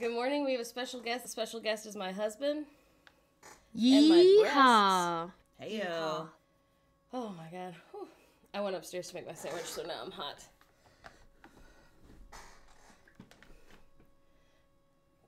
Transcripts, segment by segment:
Good morning. We have a special guest. The special guest is my husband. And Yeehaw. Hey yo. Oh my god. Whew. I went upstairs to make my sandwich, so now I'm hot.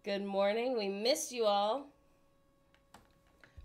Good morning. We missed you all.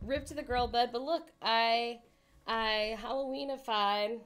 Rip to the girl bed, but look, I I Halloweenified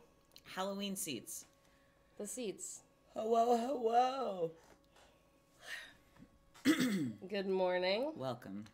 Halloween seats. the seats. Hello, hello. Good morning. Welcome.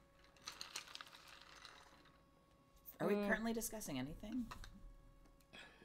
Are we Mm. currently discussing anything?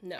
No.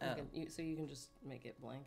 You Oh. can- you- so you can just make it blank.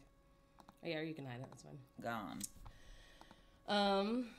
Oh, yeah, or you can hide it. That's fine. Gone. Um.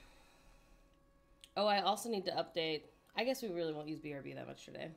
Oh, I also need to update. I guess we really won't use BRB that much today.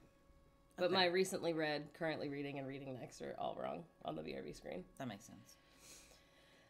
But Okay. my recently read, currently reading, and reading next are all wrong on the BRB screen. That makes sense.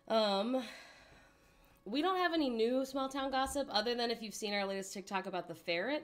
Um, we don't have any new small town gossip other than if you've seen our latest TikTok about the ferret.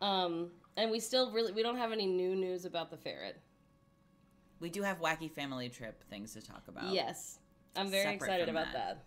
Um, and we still really we don't have any new news about the ferret. We do have wacky family trip things to talk about. Yes, I'm very Separate excited about that.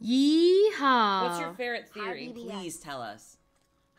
that. Yeehaw. What's your ferret theory? BB. Please tell us.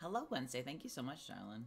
Hello, Wednesday. Thank you so much, darling.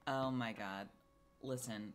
oh my god. Listen.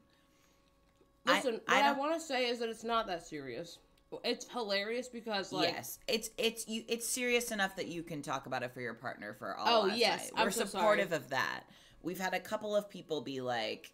Listen, I what I, don't- want to say is that it's not that serious. It's hilarious because like yes, it's it's you. It's serious enough that you can talk about it for your partner for all. Oh, yes, night. We're so supportive sorry. of that. We've had a couple of people be like,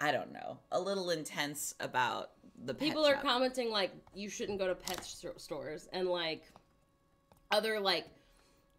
I don't know, a little intense about the pet people are shop. commenting like you shouldn't go to pet st- stores and like other like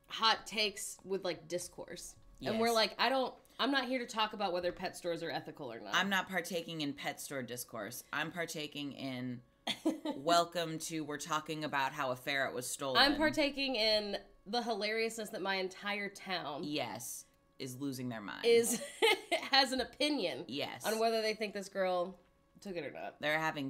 hot takes with like discourse. And we're like, I don't. I'm not here to talk about whether pet stores are ethical or not. I'm not partaking in pet store discourse. I'm partaking in welcome to we're talking about how a ferret was stolen. I'm partaking in the hilariousness that my entire town Yes, is losing their mind. is has an opinion yes on whether they think this girl took it or not. they're having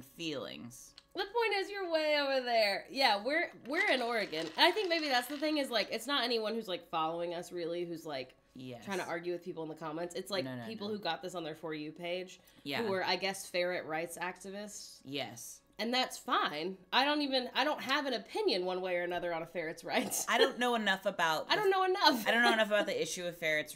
feelings. The point is, you're way over there. Yeah, we're we're in Oregon, and I think maybe that's the thing is like it's not anyone who's like following us really who's like Yes, trying to argue with people in the comments. It's like No, no, people no. who got this on their for you page, Yeah. who were I guess ferret rights activists, Yes, and that's fine. I don't even I don't have an opinion one way or another on a ferret's rights. I don't know enough about. I don't know enough. I don't know enough about the issue of ferrets'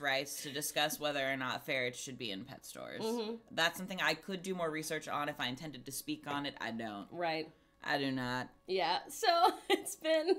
rights to discuss whether or not ferrets should be in pet stores. Mhm. That's something I could do more research on if I intended to speak on it. I don't. right. I do not. Yeah. So it's been.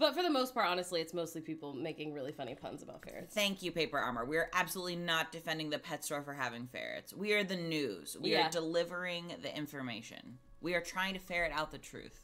But for the most part, honestly, it's mostly people making really funny puns about ferrets. Thank you, Paper Armor. We are absolutely not defending the pet store for having ferrets. We are the news. We Yeah. are delivering the information. We are trying to ferret out the truth.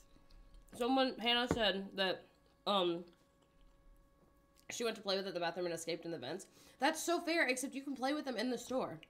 Someone Hannah said that um she went to play with it in the bathroom and escaped in the vents. That's so fair, except you can play with them in the store.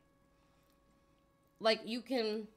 Like you can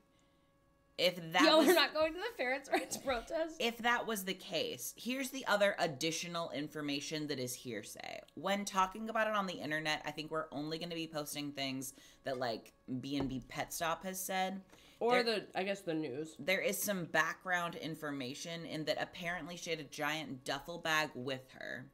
If that Y'all was are not going to the ferrets rights protest. if that was the case, here's the other additional information that is hearsay. When talking about it on the internet, I think we're only going to be posting things that like B&B Pet Stop has said. Or There- the I guess the news. There is some background information in that apparently she had a giant duffel bag with her.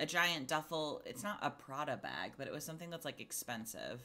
A giant duffel, it's not a Prada bag, but it was something that's like expensive.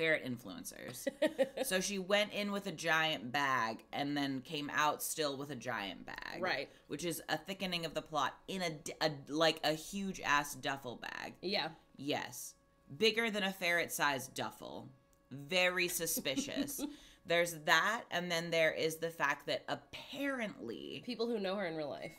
Ferret influencers. so she went in with a giant bag and then came out still with a giant bag. Right. Which is a thickening of the plot in a like a huge ass duffel bag. Yeah. Yes. Bigger than a ferret sized duffel. Very suspicious. There's that, and then there is the fact that apparently People who know her in real life.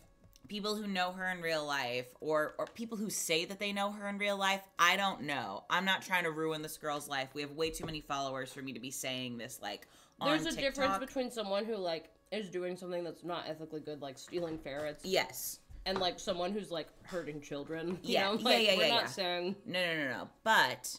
People who know her in real life or or people who say that they know her in real life, I don't know. I'm not trying to ruin this girl's life. We have way too many followers for me to be saying this like on There's a TikTok. difference between someone who like is doing something that's not ethically good, like stealing ferrets, Yes. and like someone who's like hurting children. You Yeah, know? yeah, Like, yeah, we're yeah, not yeah. saying No, no, no, no. But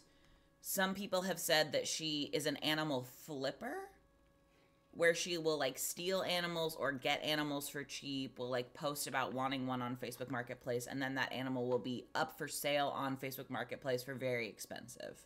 some people have said that she is an animal flipper where she will like steal animals or get animals for cheap, will like post about wanting one on Facebook Marketplace, and then that animal will be up for sale on Facebook Marketplace for very expensive.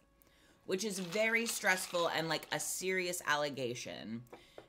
Which is very stressful and like a serious allegation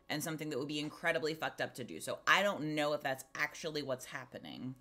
and something that would be incredibly fucked up to do. So I don't know if that's actually what's happening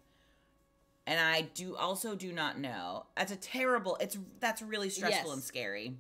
and I do also do not know. That's a terrible. It's that's really stressful Yes. and scary.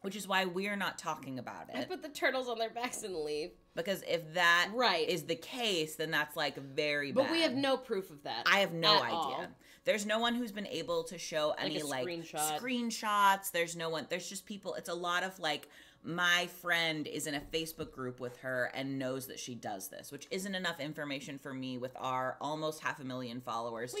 Which is why we're not talking about it. I put the turtles on their backs and leave. Because if that Right. is the case, then that's like very But bad. we have no proof of that. I have no idea. all. There's no one who's been able to show any a like screenshot. screenshots. There's no one. There's just people. It's a lot of like my friend is in a Facebook group with her and knows that she does this, which isn't enough information for me with our almost half a million followers We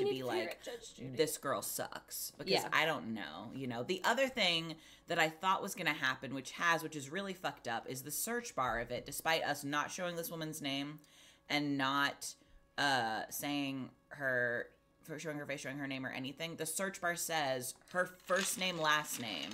to be to like it, this girl sucks because Yeah. I don't know. You know, the other thing that I thought was going to happen, which has, which is really fucked up, is the search bar of it. Despite us not showing this woman's name and not uh saying her for showing her face, showing her name or anything, the search bar says her first name, last name,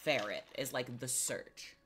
ferret is like the search,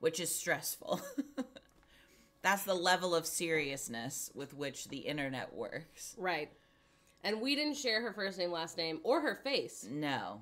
which is stressful. That's the level of seriousness with which the internet works. Right. And we didn't share her first name, last name, or her face. No,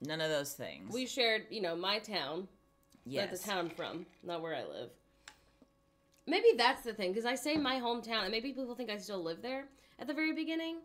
none of those things. We shared, you know, my town, yes. like the town I'm from, not where I live. Maybe that's the thing, because I say my hometown, and maybe people think I still live there at the very beginning.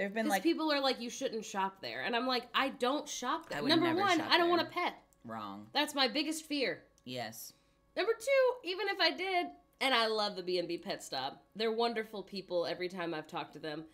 There have been Because like people are like, you shouldn't shop there. And I'm like, I don't shop there. I would Number never one, shop I don't there. want a pet. wrong. That's my biggest fear. Yes. Number two, even if I did, and I love the B&B Pet Stop. They're wonderful people every time I've talked to them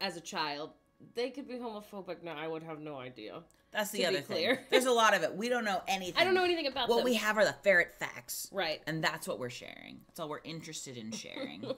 as a child. They could be homophobic now, I would have no idea. That's the To be other thing. clear. There's a lot of it. We don't know anything. I don't know anything about What them. we have are the ferret facts. Right. And that's what we're sharing. That's all we're interested in sharing.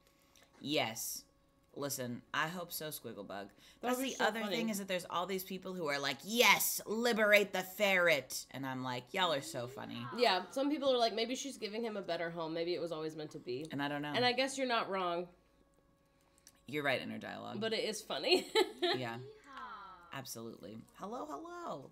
yes. Listen, I hope so, Squigglebug. That's would be the so other funny. thing is that there's all these people who are like, yes, liberate the ferret. And I'm like, y'all are so funny. Yeah, some people are like, maybe she's giving him a better home. Maybe it was always meant to be. And I don't know. And I guess you're not wrong, You're right, in her dialogue. but it is funny. yeah, absolutely. Hello, hello.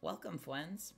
Welcome, friends.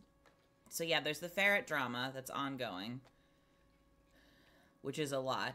So yeah, there's the ferret drama that's ongoing, which is a lot.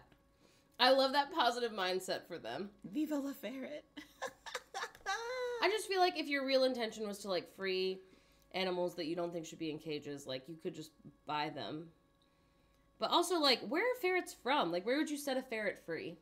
I love that positive mindset for them. Viva la ferret. I just feel like if your real intention was to like free animals that you don't think should be in cages, like you could just buy them. But also, like, where are ferrets from? Like, where would you set a ferret free?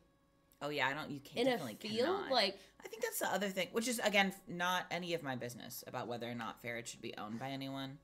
oh yeah, I don't. You can't In a definitely field? cannot. Like, I think that's the other thing, which is again not any of my business about whether or not ferrets should be owned by anyone.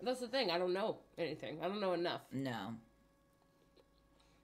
that's the thing. I don't know anything. I don't know enough. No.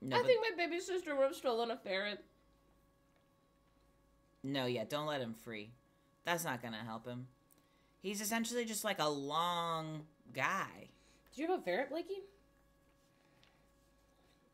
No, I but- think my baby sister would have stolen a ferret. no, yeah, don't let him free. That's not gonna help him. He's essentially just like a long guy. Did you have a ferret, Blakey?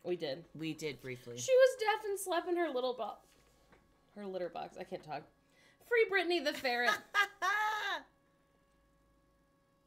We did. We did briefly. She was deaf and slept in her little box. Her litter box. I can't talk. Free Brittany the ferret.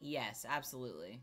yes, absolutely.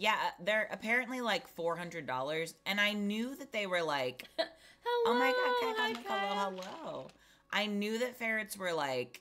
Yeah, they're apparently like four hundred dollars, and I knew that they were like, hello. oh my god, hello, hello. I knew that ferrets were like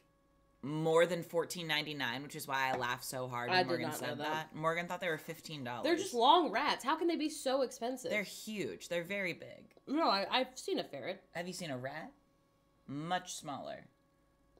more than fourteen ninety nine, which is why I laughed so hard when I did Morgan said that. that. Morgan thought they were fifteen dollars. They're just long rats. How can they be so expensive? They're huge. They're very big. no, I, I've seen a ferret. Have you seen a rat? Much smaller.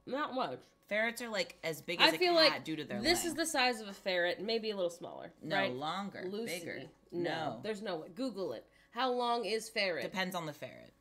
Not much. Ferrets are like as big as I a feel cat like due to their this is the size of a ferret, maybe a little smaller. no right? longer, Lucy. bigger. No, No, there's no way. Google it. How long is ferret? depends on the ferret.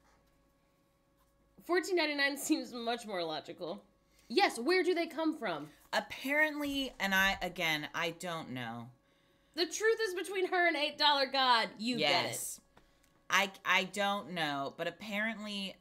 Fourteen ninety nine seems much more logical. Yes, where do they come from? Apparently, and I again, I don't know. The truth is between her and eight dollar God. You get it. yes, I I don't know, but apparently,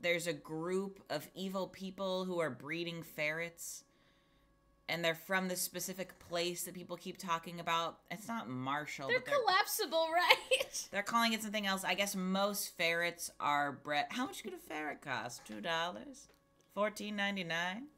there's a group of evil people who are breeding ferrets. And they're from this specific place that people keep talking about. It's not Marshall. They're they're, collapsible, right? They're calling it something else. I guess most ferrets are bred. How much could a ferret cost? Two dollars, fourteen ninety nine.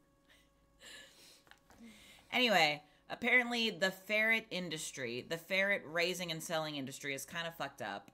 Anyway, apparently the ferret industry, the ferret raising and selling industry, is kind of fucked up.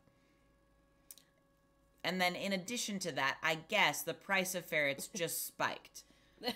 And then, in addition to that, I guess the price of ferrets just spiked.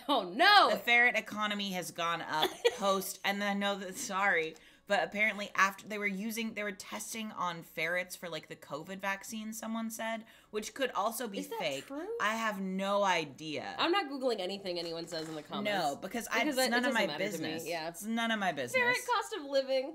oh no! The ferret economy has gone up post, and I know that sorry, but apparently after they were using, they were testing on ferrets for like the COVID vaccine. Someone said, which could also be Is that fake. true? I have no idea. I'm not googling anything anyone says in the comments. no, because, I, Because it's it none of my matter to me, business. yeah. it's none of my business. ferret cost of living.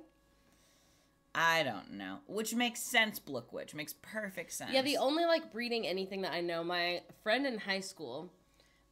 I don't know, which makes sense. Blookwitch makes perfect sense. Yeah, the only like breeding anything that I know, my friend in high school,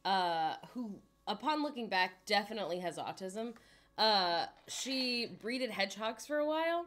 uh, who upon looking back, definitely has autism. Uh, she breeded hedgehogs for a while,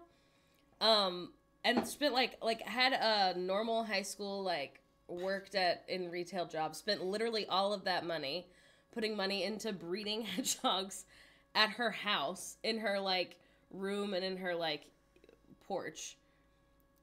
um, and spent like like had a normal high school like worked at in retail jobs. Spent literally all of that money putting money into breeding hedgehogs at her house in her like room and in her like porch.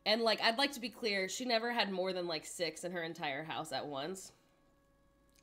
And like I'd like to be clear, she never had more than like 6 in her entire house at once.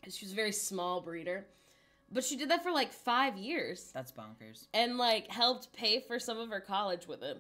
She was a very small breeder. But she did that for like 5 years That's bonkers. and like helped pay for some of her college with it.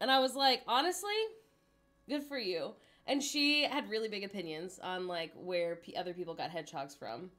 And I was like, honestly, good for you. And she had really big opinions on like where p- other people got hedgehogs from.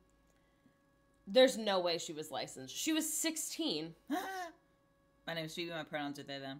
There's no way she was licensed. She was 16, my name is Phoebe. My pronouns are they, them.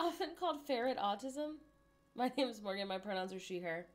Often called ferret autism. My name is Morgan. My pronouns are she, her.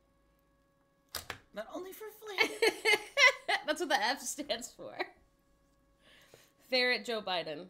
But only for flair. That's what the F stands for. Ferret Joe Biden.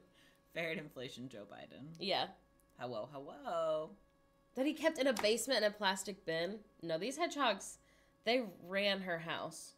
Ferret inflation, Joe Biden. Yeah. Hello, hello. That he kept in a basement in a plastic bin. No, these hedgehogs, they ran her house.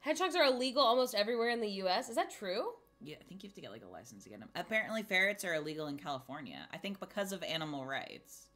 Hedgehogs are illegal almost everywhere in the U.S. Is that true? Yeah, I think you have to get like a license to get them. Apparently, ferrets are illegal in California. I think because of animal rights.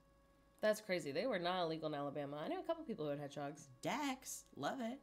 That's crazy. They were not illegal in Alabama. I knew a couple people who had hedgehogs. Dex, love it.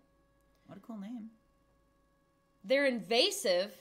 What a cool name. They're invasive.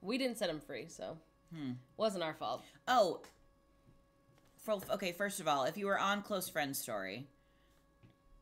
We didn't set them free, so Hmm. wasn't our fault. Oh, for, okay. First of all, if you were on Close Friends Story,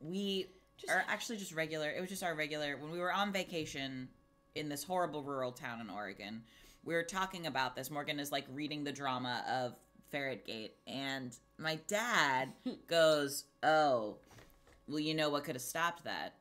we Just- are actually just regular. It was just our regular when we were on vacation in this horrible rural town in Oregon. We were talking about this. Morgan is like reading the drama of Ferret Gate, and my dad goes, "Oh, well, you know what could have stopped that?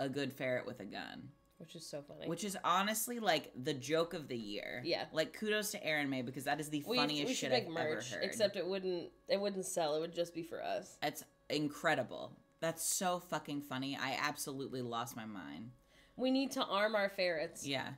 A good ferret with a gun." Which is so funny. Which is honestly like the joke of the year. Yeah. Like kudos to Aaron May because that is the we, funniest we shit I've merch, ever heard. except it wouldn't it wouldn't sell. It would just be for us. It's incredible. That's so fucking funny. I absolutely lost my mind. We need to arm our ferrets. Yeah.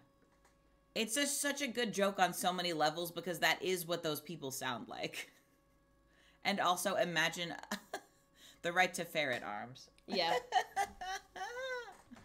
It's just such a good joke on so many levels because that is what those people sound like. And also imagine the right to ferret arms. Yeah.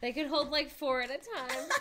They could hold like four at a time.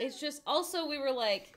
It's just also we were like,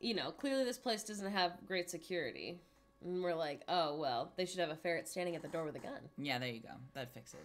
you know, clearly this place doesn't have great security. And we're like, oh well, they should have a ferret standing at the door with a gun. yeah, there you go. That'd fix it.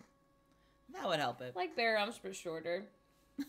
That would help it. Like bear arms but shorter.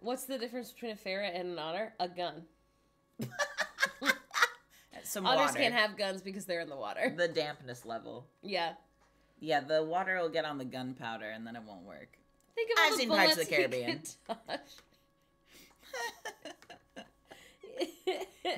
What's the difference between a ferret and an otter? A gun. Some Otters water. can't have guns because they're in the water. the dampness level. Yeah. Yeah, the water will get on the gunpowder and then it won't work. Think of I've all the seen Pirates of the Caribbean.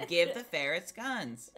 Give the ferrets guns.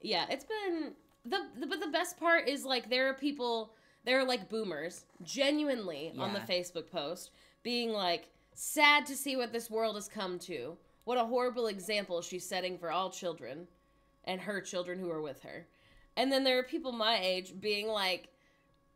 yeah, it's been the, the but the best part is like there are people there are like boomers genuinely on the Facebook post being like sad to see what this world has come to. What a horrible example she's setting for all children and her children who are with her. And then there are people my age being like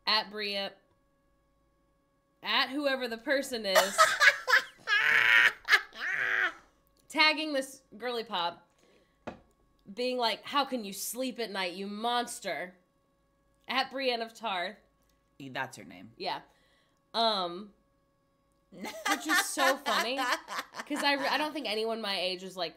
at Bria at whoever the person is tagging this girly pop being like, How can you sleep at night, you monster? At Brienne of Tarth. That's her name. Yeah. Um, which is so funny. Because I, I don't think anyone my age is like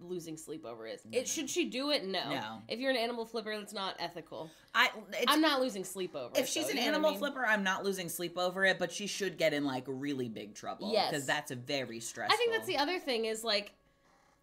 losing sleep over it. No, no. Should she do it? No. No. If you're an animal flipper, that's not ethical. I. It's, I'm not losing sleep over it. if she's though, an what I animal mean? flipper, I'm not losing sleep over it, but she should get in like really big trouble. Yes. because that's a very stressful. I think that's the other thing is like,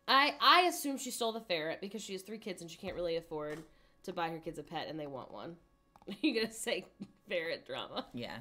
I I assume she stole the ferret because she has three kids and she can't really afford to buy her kids a pet and they want one. you gonna say ferret drama? Yeah.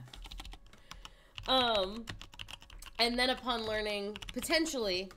Um, and then upon learning potentially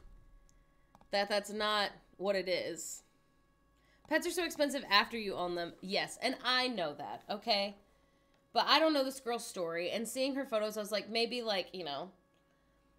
that that's not what it is. Pets are so expensive after you own them. Yes, and I know that, okay? But I don't know this girl's story and seeing her photos I was like maybe like, you know,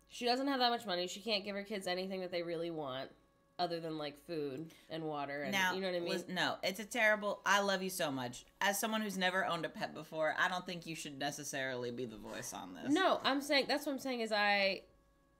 she doesn't have that much money. She can't give her kids anything that they really want other than like food and water and Now, you know what I mean? no, it's a terrible. I love you so much. As someone who's never owned a pet before, I don't think you should necessarily be the voice on this. No, I'm saying that's what I'm saying is I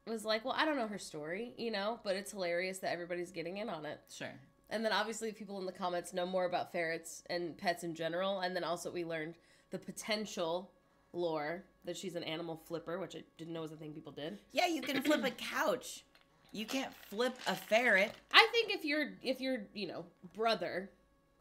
was like, well, I don't know her story, you know, but it's hilarious that everybody's getting in on it. Sure. And then obviously people in the comments know more about ferrets and pets in general. And then also we learned the potential lore that she's an animal flipper, which I didn't know was a thing people did. Yeah, you can flip a couch. You can't flip a ferret. I think if your if your you know brother,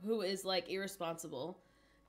who is like irresponsible,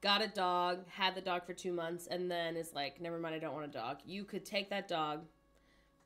got a dog, had the dog for two months, and then is like, never mind, I don't want a dog. You could take that dog,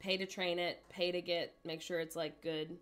pay to train it, pay to get make sure it's like good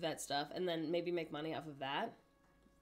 vet stuff, and then maybe make money off of that.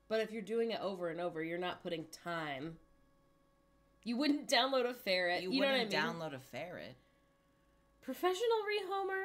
But if you're doing it over and over, you're not putting time. You wouldn't download a ferret. You, You, wouldn't I mean? download a ferret. Professional rehomer.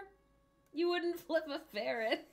You wouldn't flip a ferret.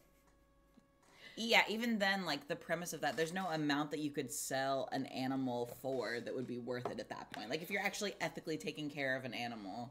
Yeah, even then, like the premise of that, there's no amount that you could sell an animal for that would be worth it at that point. Like if you're actually ethically taking care of an animal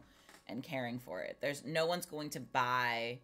and caring for it, there's no one's going to buy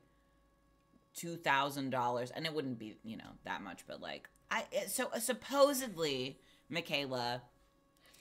two thousand dollars, and it wouldn't be you know that much, but like I it- so uh, supposedly Michaela.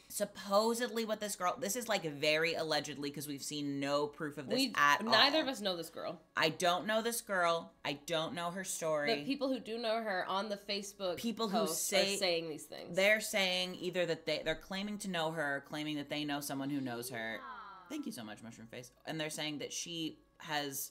Supposedly, what this girl, this is like very allegedly because we've seen no proof of this We at neither all. of us know this girl. I don't know this girl. I don't know her story. The people who do know her on the Facebook People who say- are saying these things. They're saying either that they they're claiming to know her, claiming that they know someone who knows her. Thank you so much, Mushroom Face. And they're saying that she has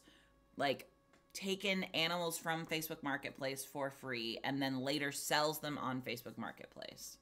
like taken animals from Facebook Marketplace for free and then later sells them on Facebook Marketplace,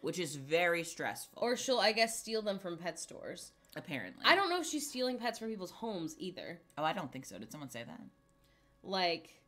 which is very stressful. or she'll, I guess, steal them from pet stores. apparently, I don't know if she's stealing pets from people's homes either. Oh, I don't think so. Did someone say that? Like,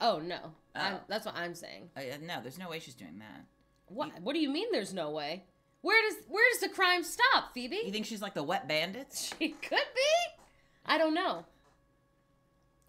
oh no, Oh. that's what I'm saying. Uh, no, there's no way she's doing that. What? What do you mean? There's no way. Where does Where does the crime stop, Phoebe? You think she's like the wet bandits? she could be. I don't know.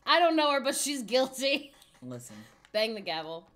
I don't know her, but she's guilty. Listen, Bang the gavel.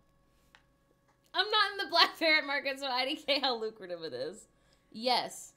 I'm not in the black ferret market, so I don't how lucrative it is. Yes.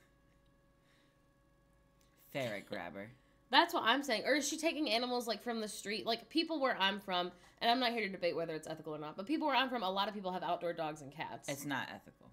ferret grabber. That's what I'm saying. Or is she taking animals like from the street? Like people where I'm from, and I'm not here to debate whether it's ethical or not, but people where I'm from, a lot of people have outdoor dogs and cats. It's not ethical.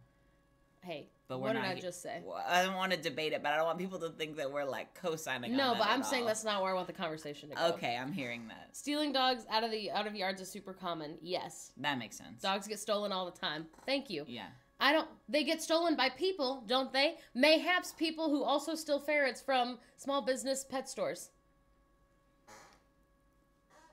Hey, But we're what not did I just say? Well, I don't want to debate it, but I don't want people to think that we're like co-signing. No, but I'm saying all. that's not where I want the conversation to go. okay. I'm hearing that. Stealing dogs out of the out of yards is super common. Yes. That makes sense. Dogs get stolen all the time. Thank you. Yeah. I don't. They get stolen by people, don't they? Mayhaps people who also steal ferrets from small business pet stores.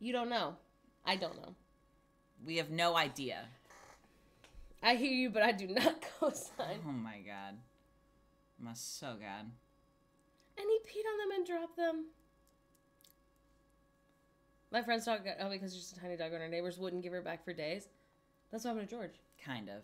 You don't know. I don't know. We have no idea. I hear you, but I do not co-sign. Oh my god. Must so god. And he peed on them and dropped them. My friend's dog got oh because she's just a tiny dog and her neighbors wouldn't give her back for days. That's what happened to George. Kind of.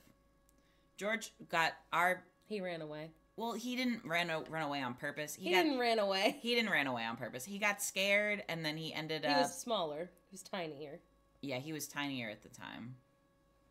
George got our. He ran away. Well, he didn't run o- run away on purpose. He, He, got. didn't ran away. He didn't run away on purpose. He got scared, and then he ended He up. He was smaller. He was tinier. Yeah, he was tinier at the time.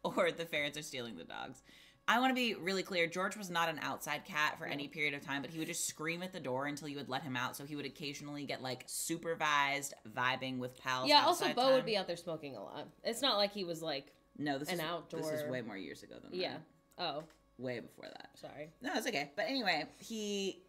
Or the ferrets are stealing the dogs. I want to be really clear. George was not an outside cat for any period of time, but he would just scream at the door until you would let him out. So he would occasionally get like supervised vibing with pals. Yeah, also Bo time. would be out there smoking a lot. It's not like he was like, no this an is, This is way more years ago than yeah. that. Oh, way before that. sorry. No, it's okay. But anyway, he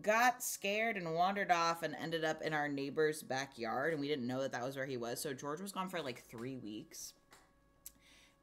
got scared and wandered off and ended up in our neighbor's backyard, and we didn't know that that was where he was. So George was gone for like three weeks.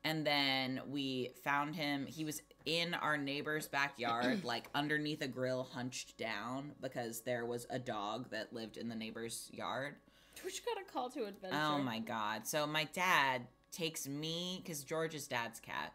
And then we found him. He was in our neighbor's backyard, like underneath a grill, hunched down because there was a dog that lived in the neighbor's yard. George got a call to adventure. Oh my god. So my dad takes me cuz George is dad's cat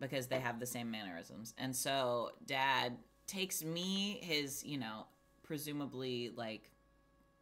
because they have the same mannerisms. And so dad takes me his, you know, presumably like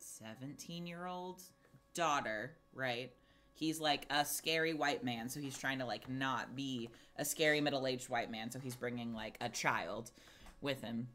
17-year-old daughter, right? He's like a scary white man, so he's trying to like not be a scary middle-aged white man, so he's bringing like a child with him.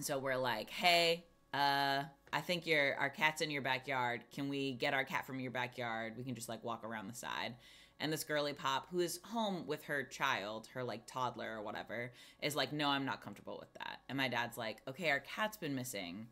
So we're like, "Hey, uh I think your our cat's in your backyard. Can we get our cat from your backyard? We can just like walk around the side." And this girly pop who is home with her child, her like toddler or whatever, is like, "No, I'm not comfortable with that." And my dad's like, "Okay, our cat's been missing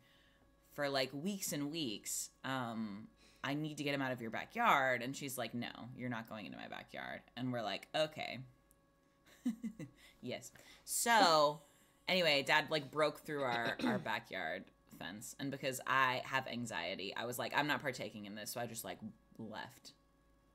for like weeks and weeks. Um I need to get him out of your backyard." And she's like, "No, you're not going into my backyard." And we're like, "Okay." yes. So, anyway, dad like broke through our our backyard fence and because I have anxiety, I was like I'm not partaking in this, so I just like left.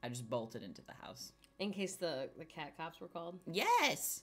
I just bolted into the house. In case the the cat cops were called. Yes.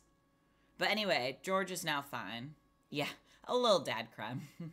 But anyway, George is now fine. Yeah, a little dad crime.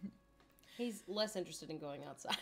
He's less interested in going outside.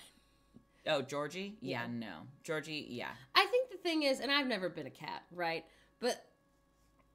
Oh, Georgie? Yeah, Yeah. no. Georgie, yeah. I think the thing is, and I've never been a cat, right? But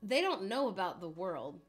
they don't know about the world,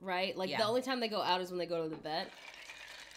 right? Like Yeah. the only time they go out is when they go to the vet.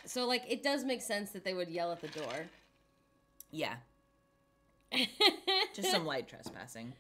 So like it does make sense that they would yell at the door. Yeah, just some light trespassing.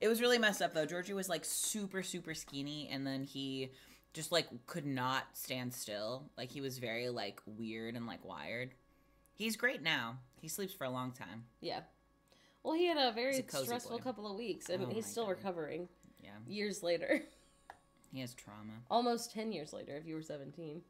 It was really messed up though. Georgie was like super, super skinny, and then he just like could not stand still. Like he was very like weird and like wired. He's great now. He sleeps for a long time. yeah. Well, he had a very a stressful boy. couple of weeks, and Oh he's still God. recovering Yeah, years later. he has trauma. Almost 10 years later, if you were 17.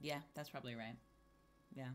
Yeah, that's probably right. Yeah.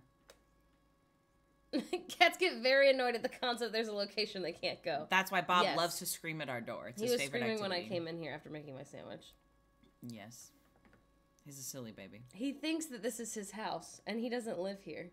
Cats get very annoyed at the concept there's a location they can't go. That's why Bob Yes. loves to scream at our door. It's He his was favorite screaming when I came in here after making my sandwich. Yes. He's a silly baby. He thinks that this is his house, and he doesn't live here.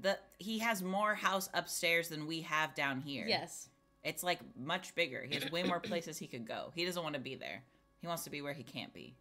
The he has more house upstairs than we have down here. Yes. It's like much bigger. He has way more places he could go. He doesn't want to be there. He wants to be where he can't be.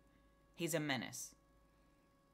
He's a menace.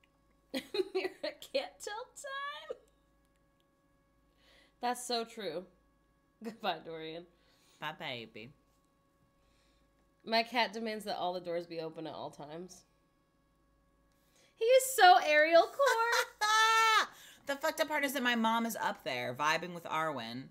Mira can't tell time. That's so true. Goodbye, Dorian. Bye baby. My cat demands that all the doors be open at all times. He is so Ariel core. the fucked up part is that my mom is up there vibing with Arwen,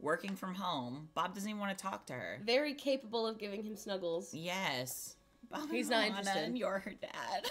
working from home. Bob doesn't even want to talk to her. Very capable of giving him snuggles. Yes. Bob He's not Lana, interested. And you're her dad.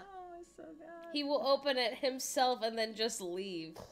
oh, so. He will open it himself and then just leave.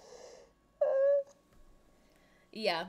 Yeah.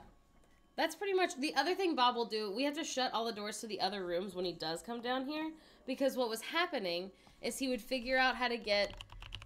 That's pretty much the other thing Bob will do. We have to shut all the doors to the other rooms when he does come down here because what was happening is he would figure out how to get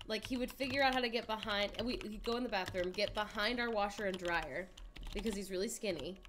like he would figure out how to get behind and we he'd go in the bathroom, get behind our washer and dryer because he's really skinny.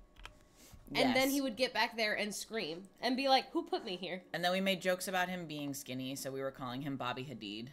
And then he would get back there and scream and be like, "Who put me here?" And then we made jokes about him being skinny, so we were calling him Bobby Hadid,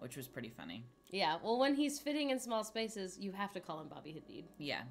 which was pretty funny. Yeah, well when he's fitting in small spaces, you have to call him Bobby Hadid. Yeah.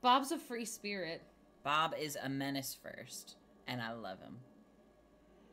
Bob's a free spirit. Bob is a menace first, and I love him.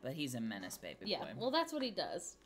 But he's a menace, baby Yeah, boy. well, that's what he does.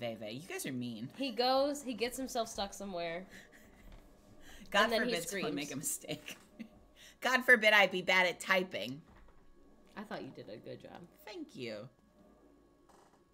Veve, you guys are mean. He goes, he gets himself stuck somewhere. God And forbid someone make a mistake. God forbid I be bad at typing. I thought you did a good job. Thank you.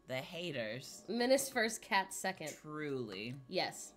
The haters. Menace first, cat second. Truly. Yes.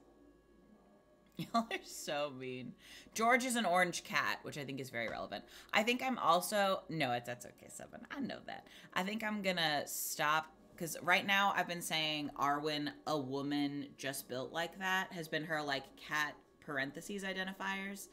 Y'all are so mean. George is an orange cat, which I think is very relevant. I think I'm also no, it's that's okay, seven. I know that. I think I'm gonna stop because right now I've been saying Arwen, a woman just built like that, has been her like cat parentheses identifiers.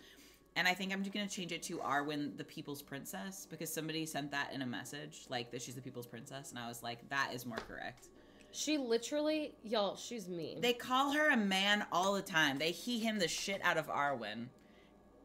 And I think I'm just gonna change it to Arwen, the people's princess, because somebody sent that in a message, like that she's the people's princess, and I was like, that is more correct. She literally, y'all, she's mean. They call her a man all the time. They he him the shit out of Arwen.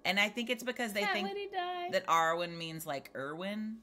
And I think it's because they Cat think that Arwen means like Erwin.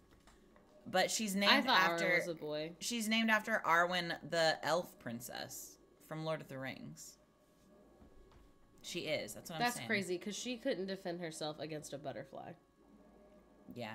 But she's named after Arwen was a boy. she's named after Arwen the elf princess from Lord of the Rings. She is. That's what I'm saying. That's crazy because she couldn't defend herself against a butterfly. Yeah.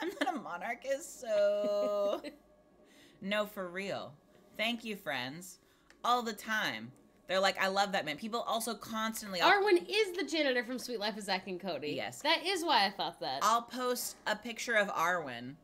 I'm not a monarchist, so No, for real. Thank you, friends. All the time. They're like, I love that man. People also constantly Arwen is the janitor from Suite Life of Zack and Cody. Yes. That is why I thought that. I'll post a picture of Arwen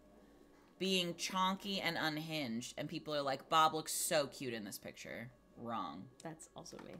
being chonky and unhinged, and people are like, Bob looks so cute in this picture. Wrong. That's also me.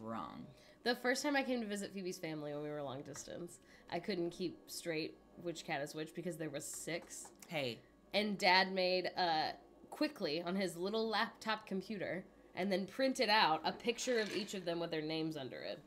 Wrong. The first time I came to visit Phoebe's family when we were long distance, I couldn't keep straight which cat is which because there was six. Hey, And Dad made uh, quickly on his little laptop computer and then printed out a picture of each of them with their names under it.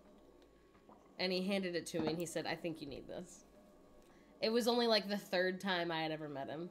And he handed it to me and he said, I think you need this. It was only like the third time I had ever met him.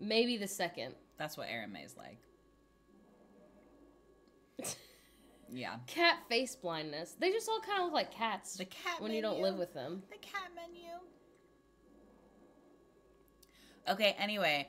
Maybe the second. that's what Aaron May's like. Yeah. Cat face blindness. They just all kind of look like cats The cat when you don't live with them. The cat menu. Okay, anyway,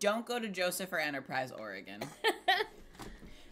don't go to Joseph or Enterprise, Oregon.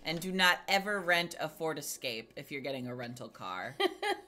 And do not ever rent a Ford Escape if you're getting a rental car.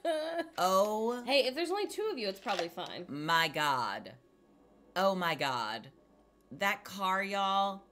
oh hey, if there's only two of you, it's probably fine. my god. Oh my god. That car, y'all,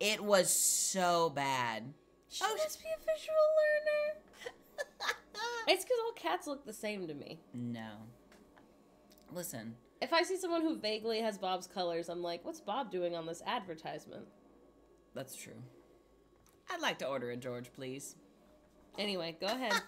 it was so bad. She oh, must be a visual learner. It's because all cats look the same to me. No. Listen, If I see someone who vaguely has Bob's colors, I'm like, what's Bob doing on this advertisement? that's true. I'd like to order a George, please. Anyway, go ahead.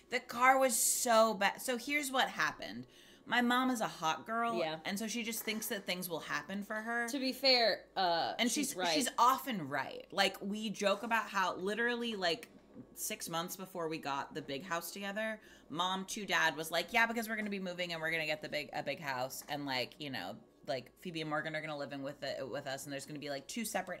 The car was so bad. So here's what happened. My mom is a hot girl, Yeah. and so she just thinks that things will happen for her. to be fair, uh, and she's right. she's often right. Like we joke about how literally like six months before we got the big house together, mom to dad was like, "Yeah, because we're gonna be moving and we're gonna get the big a big house, and like you know." Like Phoebe and Morgan are gonna live in with it with us, and there's gonna be like two separate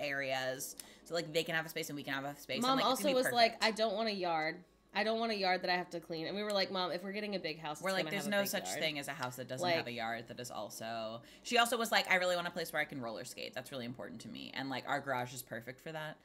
areas, so like they can have a space and we can have a space. and, Mom like, also was like. I don't want a yard. I don't want a yard that I have to clean. And we were like, Mom, if we're getting a big house, We're like, there's no such yard." thing as a house that doesn't Like- have a yard that is also. She also was like, I really want a place where I can roller skate. That's really important to me. And like, our garage is perfect for that.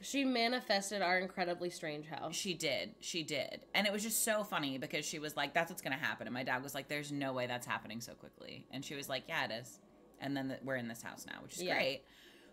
She manifested our incredibly strange house. She did. She did. And it was just so funny because she was like, that's what's going to happen. And my dad was like, there's no way that's happening so quickly. And she was like, yeah, it is. And then the, we're in this house now, which is Yeah. great.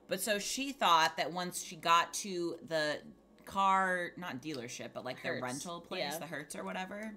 But so she thought that once she got to the car, not dealership, but like Hertz. the rental place, Yeah. the Hertz or whatever,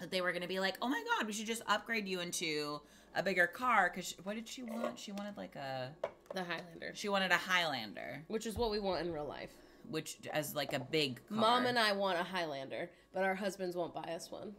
that they were going to be like, oh my God, we should just upgrade you into a bigger car. Because what did she want? She wanted like a, The Highlander, she wanted a Highlander, which is what we want in real life. which as like a big car. Mom and I want a Highlander, but our husbands won't buy us one.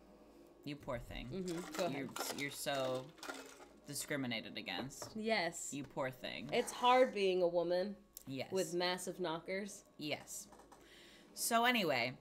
You poor thing. hmm ahead. You're you're so discriminated against. Yes. You poor thing. It's hard being a woman yes. with massive knockers. yes. So anyway,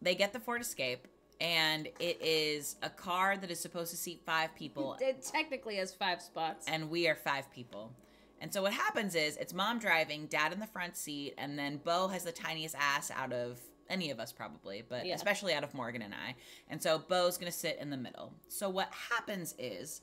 they get the Ford Escape, and it is a car that is supposed to seat five people, It technically has five spots. and we are five people. And so what happens is it's mom driving, dad in the front seat, and then Bo has the tiniest ass out of any of us probably, but Yeah. especially out of Morgan and I. And so Bo's gonna sit in the middle. So what happens is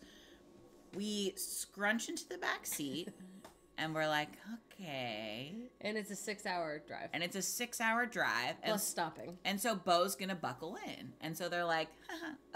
we scrunch into the back seat and we're like, okay. And it's a six hour drive. And it's a six hour drive. And Plus stopping. and so Bo's gonna buckle in. And so they're like,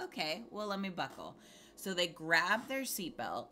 okay, well, let me buckle. So they grab their seatbelt,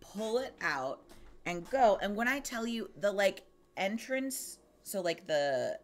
pull it out, and go. And when I tell you the like entrance, so like the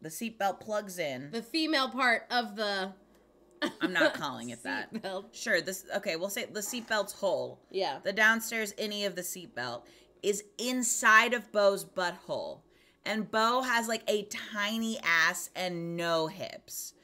the seatbelt plugs in. The female part of the. I'm not calling it that. Seatbelt. Sure, this okay, we'll say the seatbelt's hole. Yeah. The downstairs any of the seatbelt is inside of Bo's butthole. And Bo has like a tiny ass and no hips.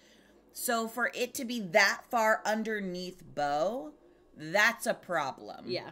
So for it to be that far underneath Bo, that's a problem. Yeah.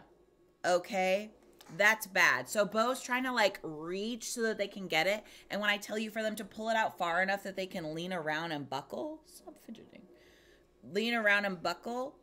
Okay? That's bad. So Bo's trying to like reach so that they can get it. And when I tell you for them to pull it out far enough that they can lean around and buckle, stop fidgeting. Lean around and buckle,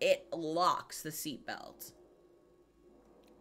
it locks the seatbelt.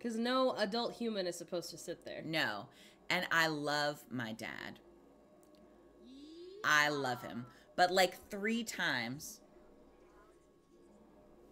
Because no adult human is supposed to sit there. No. And I love my dad. I love him. But like three times.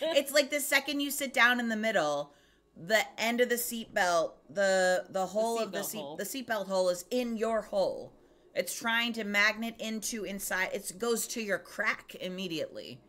it's like the second you sit down in the middle, the end of the seatbelt, the the hole of the seat hole. the seatbelt hole is in your hole. It's trying to magnet into inside. It goes to your crack immediately.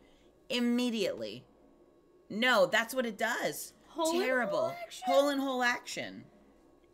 Immediately. No, that's what it does. Hole Terrible. hole in hole action.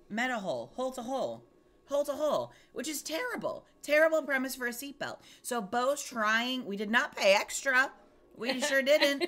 Meta hole. Hole to hole. Hole to hole. Which is terrible. Terrible premise for a seatbelt. So Bo's trying. We did not pay extra. We sure didn't.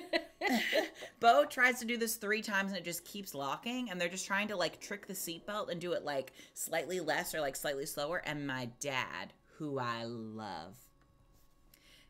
Bo tries to do this three times and it just keeps locking. And they're just trying to like trick the seatbelt and do it like slightly less or like slightly slower. And my dad, who I love,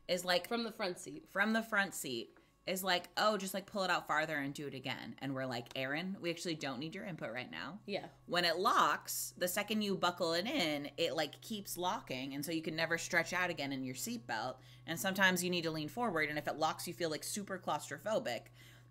is like From the front seat. from the front seat is like, oh, just like pull it out farther and do it again. And we're like, Aaron, we actually don't need your input right now. Yeah. When it locks, the second you buckle it in, it like keeps locking. And so you can never stretch out again in your seatbelt. And sometimes you need to lean forward. And if it locks, you feel like super claustrophobic.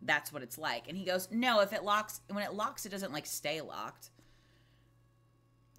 That's what it's like. And he goes, no, if it locks, when it locks, it doesn't like stay locked.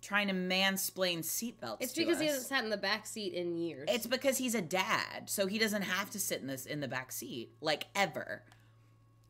Trying to mansplain seatbelts. It's because he hasn't sat in the back seat in years. It's because he's a dad, so he doesn't have to sit in this in the back seat like ever.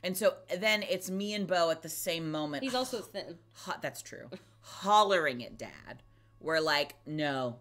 And so then it's me and Bo at the same moment. He's also thin. Ho- that's true. Hollering at dad. We're like, no,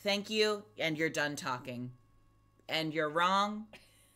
thank you, and you're done talking. And you're wrong,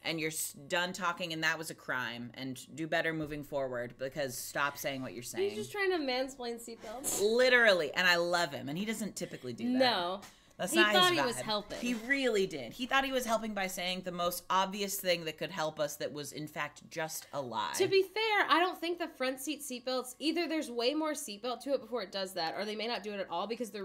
and you're done talking, and that was a crime. And do better moving forward because stop saying what you're saying. He's just trying to mansplain seatbelts. Literally, and I love him, and he doesn't typically do that. No. That's He not thought his he was helping. He really did. He thought he was helping by saying the most obvious thing that could help us that was in fact just a lie. To be fair, I don't think the front seat seatbelts either. There's way more seatbelt to it before it does that, or they may not do it at all because the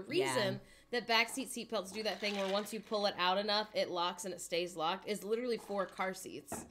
reason that back seat seatbelts do that thing where once you pull it out enough, it locks and it stays locked is literally for car seats.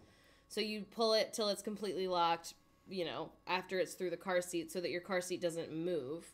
So you pull it till it's completely locked, you know, after it's through the car seat, so that your car seat doesn't move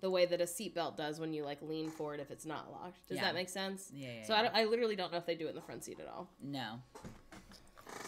the way that a seatbelt does when you like lean forward if it's not locked. Does Yeah. that make sense? Yeah, yeah, So I, don't, I literally don't know if they do it in the front seat at all. no,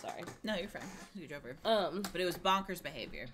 Sorry. no, you're fine. You drove her. Um. But it was bonkers behavior.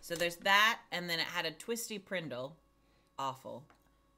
So there's that, and then it had a twisty Prindle. Awful.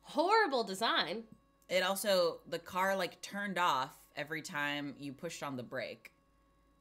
Horrible design. It also the car like turned off every time you pushed on the brake.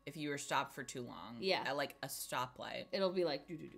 If you were stopped for too long. Yeah. At like a stoplight. it'll be like do do do,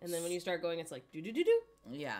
and then when you start going, it's like do do do do. Yeah.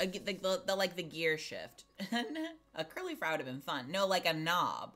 A, the, the, the like the gear shift. a curly fry would have been fun. No, like a knob.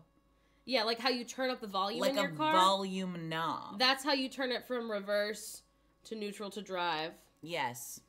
Yeah, like how you turn up the volume like in your a car. volume knob. That's how you turn it from reverse to neutral to drive. yes.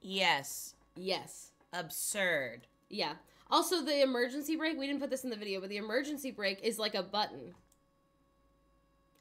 Yes. Yes. Absurd. Yeah. Also, the emergency brake. We didn't put this in the video, but the emergency brake is like a button,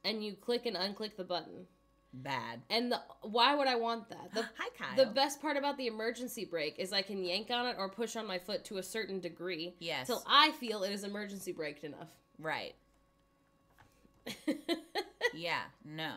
and you click and unclick the button. Bad. And the why would I want that? The Hi, Kyle. the best part about the emergency brake is I can yank on it or push on my foot to a certain degree. Yes. Till I feel it is emergency braked enough. Right. Yeah. No.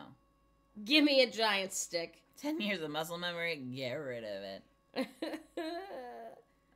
Give me a giant stick. 10 years of muscle memory, get rid of it.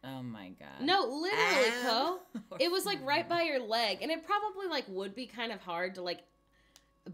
Oh my god. no, literally. Co. It was like right by your leg, and it probably like would be kind of hard to like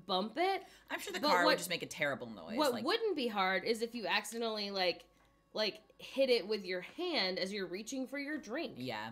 bump it. I'm sure the But car what- would just make a terrible noise. what like, wouldn't be hard is if you accidentally like like hit it with your hand as you're reaching for your drink Yeah.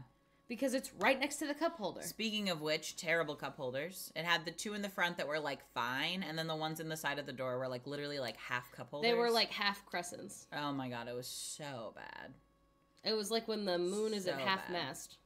Because it's right next to the cup holder. Speaking of which, terrible cup holders. It had the two in the front that were like fine, and then the ones in the side of the door were like literally like half cup holders. They were like half crescents. oh my god, it was so bad. It was like when the moon is at half bad. mast.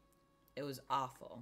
It was awful.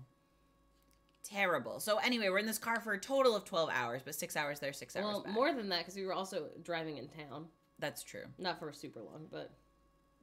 Terrible. So anyway, we're in this car for a total of 12 hours, but 6 hours there, 6 hours Well, more than that because we were also driving in town, That's true. not for super long, but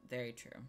Very true.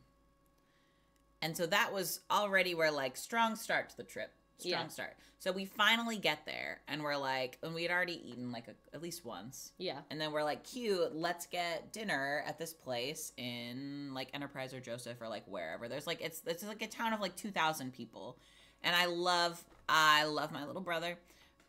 And so that was already where like strong start to the trip. Strong Yeah. start. So we finally get there and we're like and we had already eaten like a, at least once. yeah, And then we're like, cute, let's get dinner at this place in like Enterprise or Joseph or like wherever. There's like it's it's like a town of like two thousand people. And I love I love my little brother.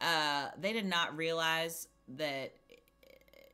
Uh they did not realize that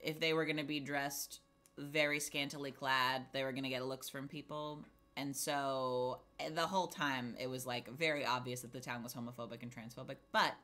if they were gonna be dressed very scantily clad, they were gonna get looks from people. And so eh, the whole time it was like very obvious that the town was homophobic and transphobic. But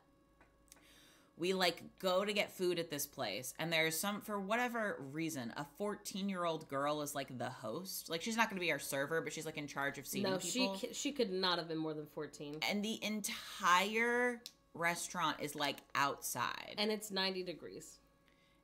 we like go to get food at this place and there's some for whatever reason a 14 year old girl is like the host like she's not going to be our server but she's like in charge of seating no, people she she could not have been more than fourteen, and the entire restaurant is like outside and it's ninety degrees.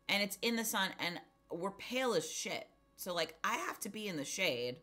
and it's in the sun and we're pale as shit so like i have to be in the shade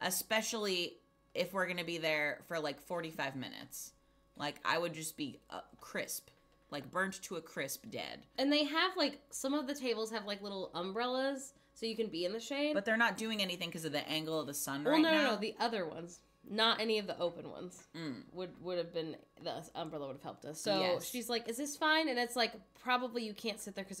especially if we're going to be there for like 45 minutes like i would just be uh, crisp like burnt to a crisp dead And they have like some of the tables have like little umbrellas so you can be in the shade. But they're not doing anything because of the angle of the sun well, right no, now. no, no, the other ones, not any of the open ones, Mm. would would have been the umbrella would have helped us. So Yes. she's like, "Is this fine?" And it's like, probably you can't sit there because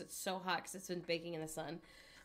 it's so hot because it's been baking in the sun.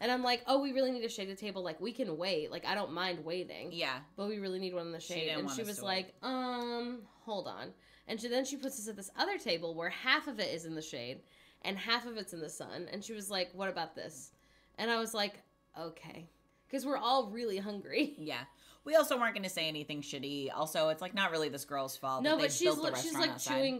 And I'm like, "Oh, we really need a shaded table. Like we can wait. Like I don't mind waiting." Yeah, but we really need one in the shade. didn't and she was like, um, hold on. And she, then she puts us at this other table where half of it is in the shade and half of it's in the sun. And she was like, what about this? And I was like, okay. Because we're all really hungry. yeah. We also weren't going to say anything shitty. Also, it's like not really this girl's fault. no, but she's built the li- she's like outside. chewing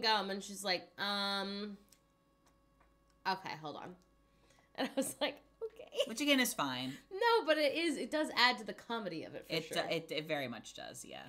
gum and she's like, um, okay, hold on. And I was like. which again is fine. No, but it is, it does add to the comedy of it for It, sure. it it very much does. Yeah,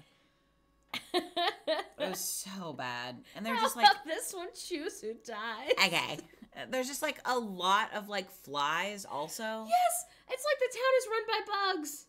it was so bad, and they're just like about this one choose who dies? okay. Uh, there's just like a lot of like flies. Also, Yes, it's like the town is run by bugs.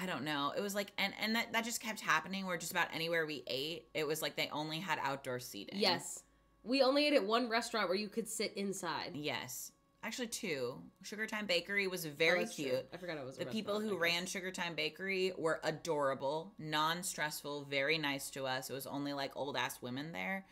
I don't know. It was like and and that that just kept happening where just about anywhere we ate, it was like they only had outdoor seating. Yes. We only ate at one restaurant where you could sit inside. Yes. Actually two. Sugar Time Bakery was Oh, very true. cute. I forgot it was. a The people who ran Sugar Time Bakery were adorable, non-stressful, very nice to us. It was only like old ass women there.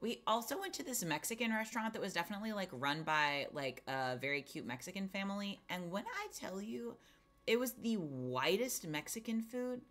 We also went to this Mexican restaurant that was definitely like run by like a very cute Mexican family. And when I tell you, it was the whitest Mexican food.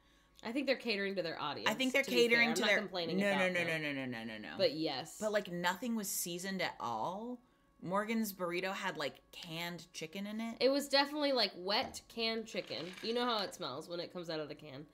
I think they're catering to their audience. I think they're to catering to their complaining. no, no, no, no, no, no, no, no, no. But yes, but like nothing was seasoned at all. Morgan's burrito had like canned chicken in it. it was definitely like wet canned chicken. You know how it smells when it comes out of the can.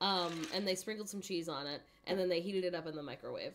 Um, and they sprinkled some cheese on it, and then they heated it up in the microwave.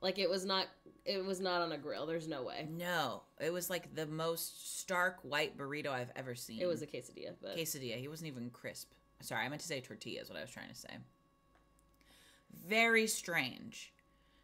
Like it was not, it was not on a grill. There's no way. No, it was like the most stark white burrito I've ever seen. It was a quesadilla, but quesadilla. He wasn't even crisp. Sorry, I meant to say tortilla is what I was trying to say. Very strange.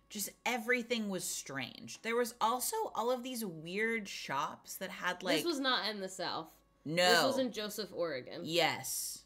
Just everything was strange. There was also all of these weird shops that had like this was not in the South. no. This was in Joseph, Oregon. yes.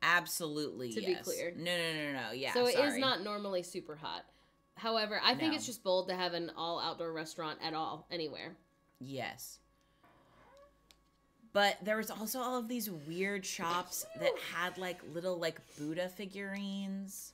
Absolutely. To be clear. No, no, no, no. Yeah. so it is not normally super hot. However, I think No. it's just bold to have an all outdoor restaurant at all anywhere. Yes. But there was also all of these weird shops that had like little like Buddha figurines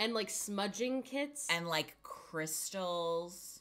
And like smudging kits and like crystals.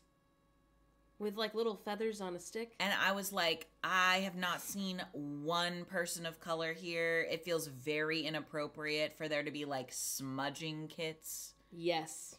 with like little feathers on a stick. And I was like, I have not seen one person of color here. It feels very inappropriate for there to be like smudging kits. Yes.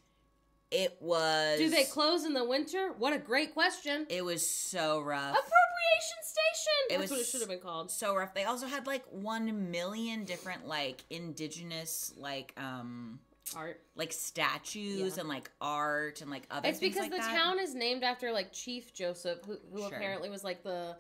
It was. Do they close in the winter? What a great question. It was so rough. Appropriation station. It That's was what it should have been called. so rough. They also had like one million different like indigenous like um Art. like statues Yeah. and like art and like other It's things because like the that. town is named after like Chief Joseph, who, who Sure. apparently was like the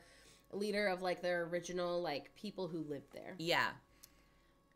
leader of like their original like people who lived there. Yeah.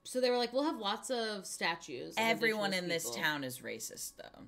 So they were like, we'll have lots of statues. of Everyone in this town is racist though.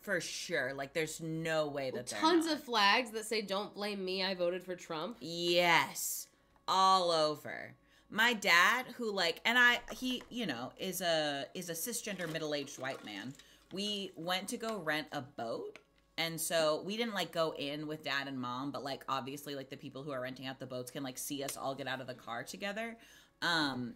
For sure. Like there's no way that they're Tons not. of flags that say "Don't blame me, I voted for Trump." Yes. All over. My dad who like and I he, you know, is a is a cisgender middle-aged white man. We went to go rent a boat. And so we didn't like go in with dad and mom, but like obviously like the people who are renting out the boats can like see us all get out of the car together. Um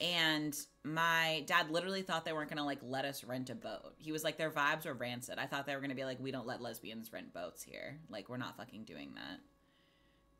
and my dad literally thought they weren't to like let us rent a boat. He was like their vibes were rancid. I thought they were to be like we don't let lesbians rent boats here. Like we're not fucking doing that.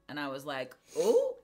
And I was like, "Oh,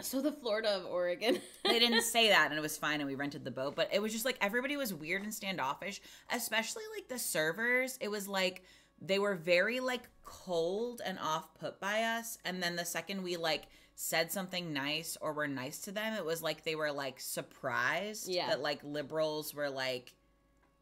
So the Florida of Oregon. they didn't say that and it was fine and we rented the boat but it was just like everybody was weird and standoffish especially like the servers it was like they were very like cold and off put by us and then the second we like said something nice or were nice to them it was like they were like surprised Yeah. that like liberals were like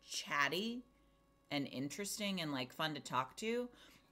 chatty and interesting and like fun to talk to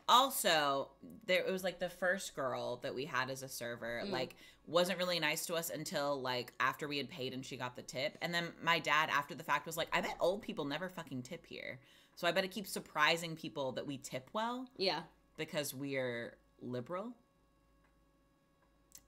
also there it was like the first girl that we had as a server Mm. like wasn't really nice to us until like after we had paid and she got the tip and then my dad after the fact was like i bet old people never fucking tip here so i bet it keeps surprising people that we tip well yeah. because we're liberal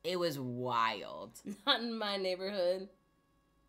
it was wild Not in my neighborhood.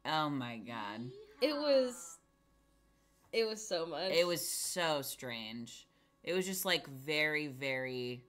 oh my god It was it was so much. it was so strange it was just like very very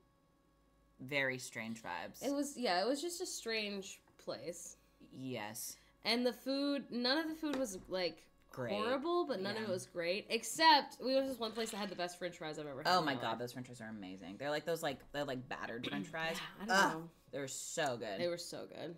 very strange vibes It was yeah, it was just a strange place. yes And the food, none of the food was like Great. horrible, but none of it was great. Except we went to this one place that had the best French fries I've ever had. Oh my life. god, those French fries are amazing. They're like those like they're like battered French fries. Yeah, I don't Ugh, know. They're so good. They were so good.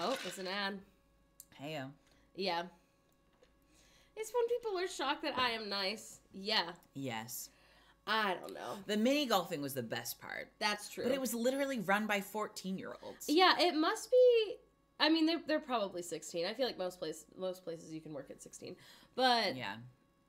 Oh, it's an ad. Heyo. Yeah. It's when people are shocked that I am nice. Yeah. Yes. I don't know. The mini golfing was the best part. That's true. But it was literally run by 14 year olds. Yeah, it must be. I mean, they're they're probably sixteen. I feel like most place most places you can work at sixteen, but Yeah.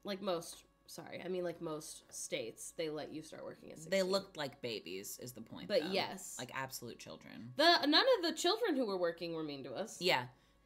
like most. Sorry, I mean like most states they let you start working at sixteen. They looked like babies, is the point. But though. yes. Like absolute children. the none of the children who were working were mean to us. Yeah.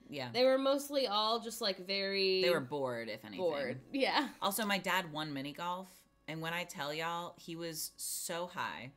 Yeah. They were mostly all just like very They were bored, if anything. bored. Yeah. Also, my dad won mini golf. And when I tell y'all, he was so high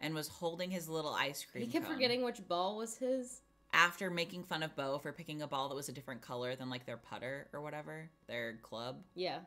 and was holding his little ice cream. He kept cone. forgetting which ball was his. after making fun of Bo for picking a ball that was a different color than like their putter or whatever, their club. Yeah.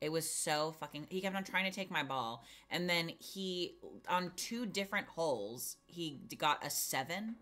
It was so fucking. He kept on trying to take my ball, and then he on two different holes he got a seven.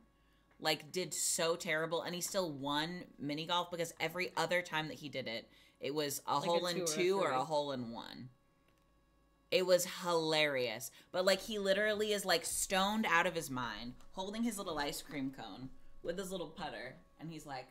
Like did so terrible, and he still won mini golf because every other time that he did it, it was a Like a hole in two or a or a hole in one. It was hilarious, but like he literally is like stoned out of his mind, holding his little ice cream cone with his little putter, and he's like,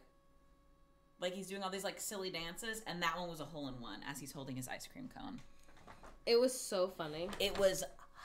like he's doing all these like silly dances, and that one was a hole in one as he's holding his ice cream cone. It was so funny. It was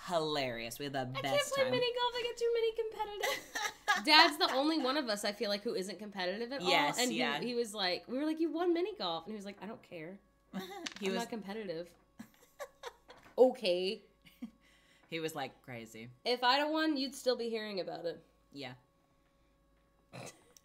hilarious. We had the I best can't play time. mini golf. I get too many competitive. Dad's the only one of us I feel like who isn't competitive at Yes, all. And yeah. he, he was like, we were like, you won mini golf, and he was like, I don't care. he I'm was not competitive. Okay. he was like crazy. If I'd have won, you'd still be hearing about it. Yeah.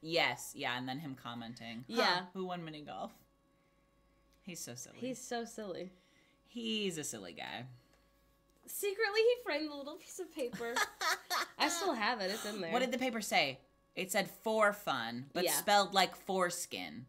Yes, yeah, and then him commenting. "Huh, Yeah. who won mini golf? He's so silly. He's so silly. He's a silly guy. Secretly, he framed the little piece of paper. I still have it. It's in there. What did the paper say? It said for fun, but Yeah. spelled like foreskin.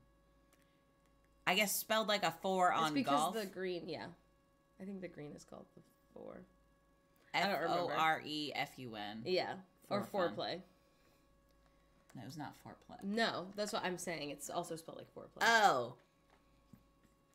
I guess spelled like a four It's on because golf. the green, yeah. I think the green is called the four. F. O R E F U N. Yeah. Or foreplay. No, it was not foreplay. No, that's what I'm saying. It's also spelled like foreplay. Oh.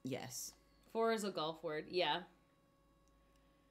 Yes. Four is a golf word. Yeah.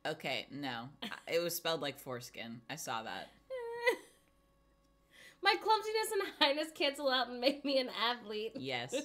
Okay, no. It was spelled like foreskin. I saw that. My clumsiness and highness cancel out and make me an athlete. Yes.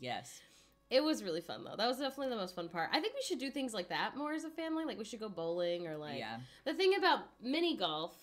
Yes. It was really fun though. That was definitely the most fun part. I think we should do things like that more as a family. Like we should go bowling or like yeah. the thing about mini golf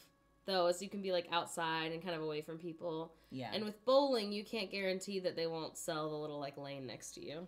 though is you can be like outside and kind of away from people. Yeah. And with bowling, you can't guarantee that they won't sell the little like lane next to you.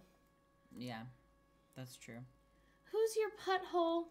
yeah. That's true. Who's your putt hole?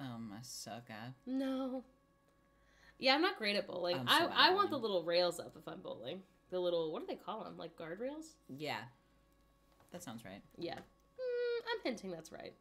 Oh, um, my suck at. No. Yeah, I'm not great at bowling. I, so bad I want the little rails up if I'm bowling. The little what do they call them? Like guardrails? Yeah. That sounds right. Yeah. Mm, I'm hinting that's right.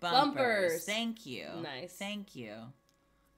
Bumpers. Bumpers. Thank you. Nice. Thank you.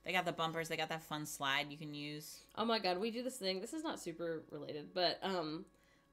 They got the bumpers. They got that fun slide you can use. Oh my god, we do this thing. This is not super related, but um,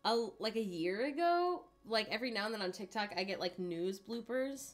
a, like a year ago, like every now and then on TikTok, I get like news bloopers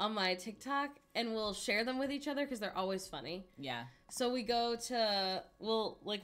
on my TikTok, and we'll share them with each other because they're always funny. Yeah. So we go to we'll like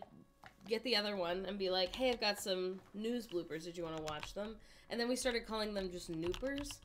get the other one and be like, "Hey, I've got some news bloopers. Did you want to watch them?" And then we started calling them just noopers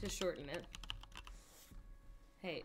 to shorten it. Hey,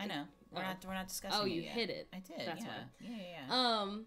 I know. We're Oh. not. We're not discussing. oh, you yet. hit it. I did. That's yeah. why. Yeah. Yeah. Yeah. Um,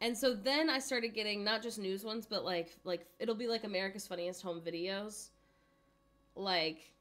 and so then I started getting not just news ones, but like like it'll be like America's Funniest Home Videos, like.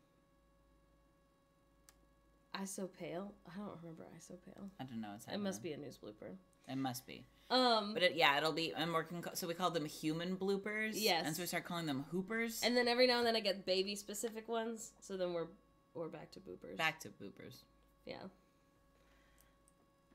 I so pale. I don't remember I so pale. I don't know. What's It must be a news blooper. It must be. Um, But it, yeah, it'll be. I'm working. so we call them human bloopers. Yes. And so we start calling them hoopers. and then every now and then I get baby specific ones. So then we're we're back to boopers. back to bloopers. Yeah.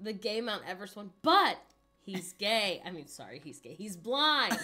The gay Mount Everest one, but he's gay. I mean, sorry, he's gay. He's blind.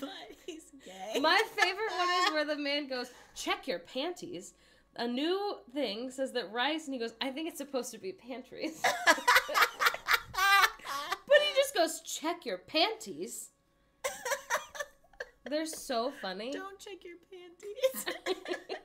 but he's gay. My favorite one is where the man goes, "Check your panties." A new thing says that rice, and he goes, "I think it's supposed to be pantries." But he just goes, "Check your panties." They're so funny. Don't check your panties.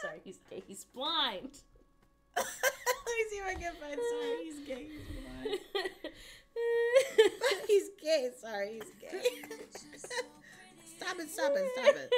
Sorry, he's gay. He's blind. Let me see if I can find. Sorry, he's gay. He's blind. he's gay. Sorry, he's gay. stop it! Stop it! Stop it!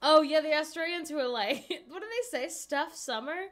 Oh yeah, the Australians who are like, what do they say? Stuff summer.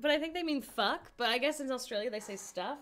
But I think they mean fuck. But I guess in Australia they say stuff.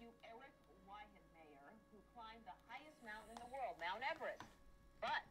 you Eric Weihenmayer, who climbed the highest mountain in the world, Mount Everest. But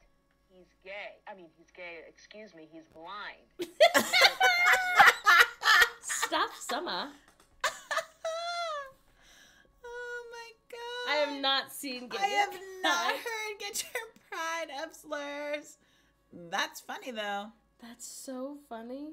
he's gay. I mean, he's gay. Excuse me, he's blind. Stuff summer. oh my god! I have not seen. Get I Your have not heard "Get Your Pride Up" slurs. That's funny though. That's so funny.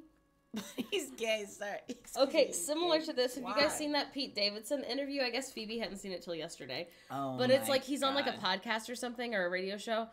he's gay. Sorry. Excuse Okay, me, similar gay. to this. Have you guys seen that Pete Davidson interview? I guess Phoebe hadn't seen it till yesterday. Oh, But it's like he's on like a podcast or something or a radio show,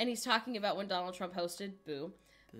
and he's talking about when Donald Trump hosted Boo.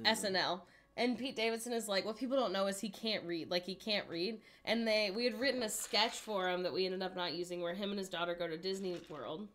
SNL, And Pete Davidson is like, what people don't know is he can't read. Like he can't read. And they we had written a sketch for him that we ended up not using where him and his daughter go to Disney World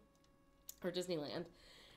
or Disneyland.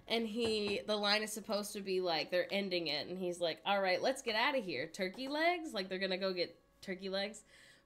And he the line is supposed to be like they're ending it and he's like, "All right, let's get out of here. Turkey legs?" Like they're going to go get turkey legs.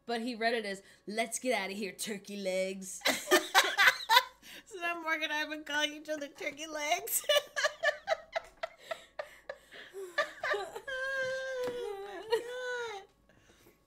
But he read it as, "Let's get out of here, turkey legs." So now Morgan and I have been calling each other turkey legs. oh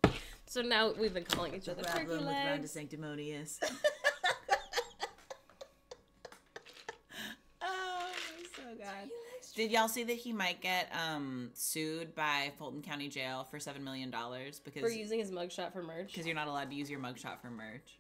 my so now we've been calling each other god. turkey Problem with legs. Sanctimonious. oh, so god. Did y'all see that he might get um sued by Fulton County Jail for seven million dollars because For using his mugshot for merch. because you're not allowed to use your mugshot for merch.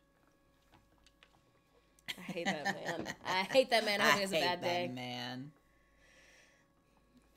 I hate that man. I hate that man. I hope he has a bad that day. man.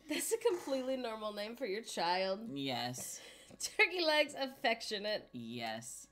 That's a completely normal name for your child. Yes, Turkey legs affectionate. yes.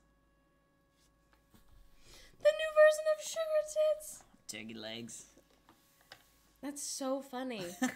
The new version of sugar tits. Turkey legs. That's so funny.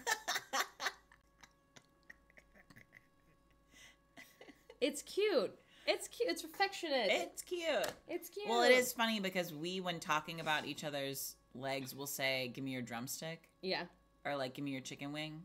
it's cute. It's cute. It's affectionate. It's cute. it's cute. Well, it is funny because we, when talking about each other's legs, will say, "Give me your drumstick," Yeah. or like, "Give me your chicken wing."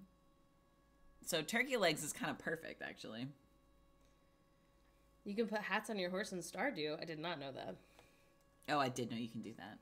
So turkey legs is kind of perfect, actually. You can put hats on your horse in Stardew. I did not know that. Oh, I did know you can do that.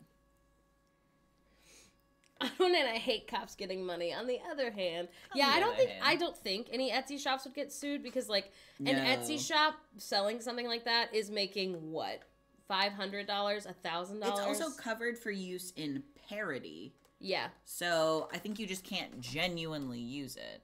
On one hand, I hate cops getting money. On the other hand, On yeah, I don't think hand. I don't think any Etsy shops would get sued because like an No. Etsy shop selling something like that is making what five hundred dollars, a thousand dollars. It's also covered for use in parody, yeah. so I think you just can't genuinely use it.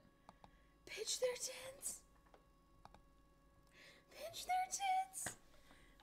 Pitch their tits. Their tits.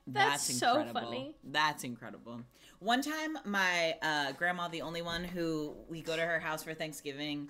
That's so funny. That's incredible. One time, my uh, grandma, the only one who we go to her house for Thanksgiving,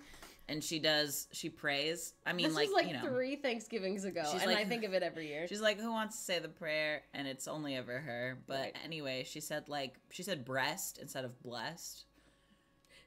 and she does she prays. I mean, This like, was like you know, three Thanksgivings ago, and like- I think of it every year. she's like, "Who wants to say the prayer?" And it's only ever her. But Right. anyway, she said like she said breast instead of blessed.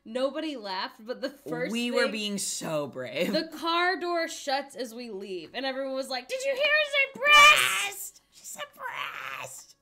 Nobody laughed, but the first we were being so brave. the car door shuts as we leave, and everyone was like, "Did you hear her say breast?" She said breast.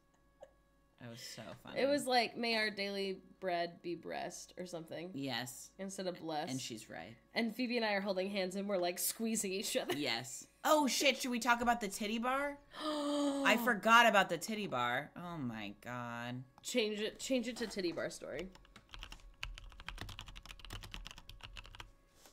That was so funny. It was like, "May our daily bread be breast" or something yes, instead of blessed. and she's right. and Phoebe and I are holding hands, and we're like squeezing each other. Yes. Oh shit! Should we talk about the titty bar? I forgot about the titty bar. Oh my god. change it. Change it to titty bar story.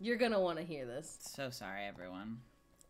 You're gonna want to hear this. So sorry, everyone.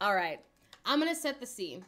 All right, I'm gonna set the scene.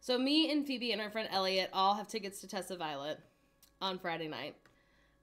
So me and Phoebe and our friend Elliot all have tickets to Tessa Violet on Friday night.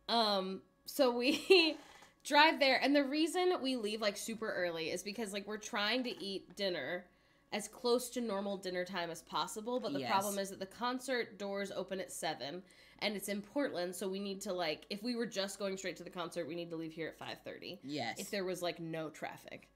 Um, so we drive there, and the reason we leave like super early is because like we're trying to eat dinner as close to normal dinner time as possible. But the Yes. problem is that the concert doors open at seven, and it's in Portland, so we need to like if we were just going straight to the concert, we need to leave here at five thirty Yes. if there was like no traffic.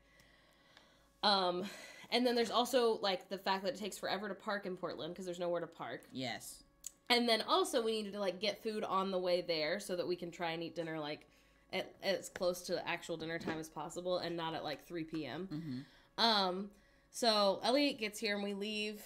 Um, and then there's also like the fact that it takes forever to park in Portland because there's nowhere to park. yes. And then also we needed to like get food on the way there so that we can try and eat dinner like at, as close to actual dinner time as possible and not at like 3 p.m. Mm-hmm. Um, so Elliot gets here and we leave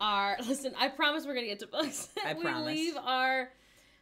our listen. I promise we're gonna get to books. I we promise. leave our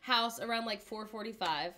house around like 4:45.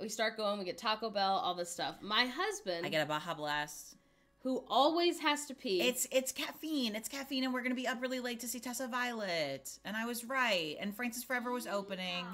We start going. We get Taco Bell, all this stuff. My husband, I get a Baja Blast. who always has to pee. It's it's caffeine. It's caffeine, and we're gonna be up really late to see Tessa Violet. And I was right. And Frances Forever was opening,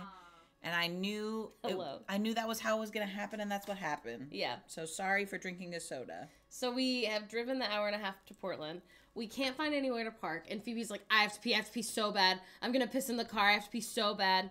and I knew it- Hello. I knew that was how it was gonna happen, and that's what happened. yeah. So sorry for drinking a soda. So we have driven the hour and a half to Portland. We can't find anywhere to park, and Phoebe's like, "I have to pee. I have to pee so bad. I'm gonna piss in the car. I have to pee so bad."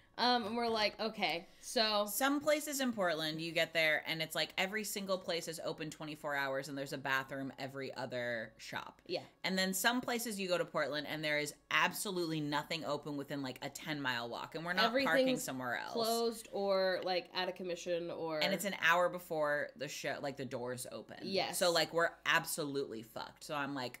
Um, and we're like, "Okay." So Some places in Portland, you get there and it's like every single place is open 24 hours and there's a bathroom every other shop. yeah, And then some places you go to Portland and there is absolutely nothing open within like a 10 mile walk and we're not parking somewhere else. closed or like out of commission or And it's an hour before the show, like the doors open. Yes. So like we're absolutely fucked. So I'm like,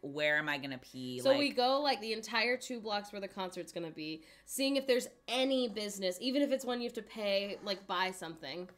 where am I gonna pee? So like, we go like the entire two blocks where the concert's gonna be, seeing if there's any business, even if it's one you have to pay, like buy something.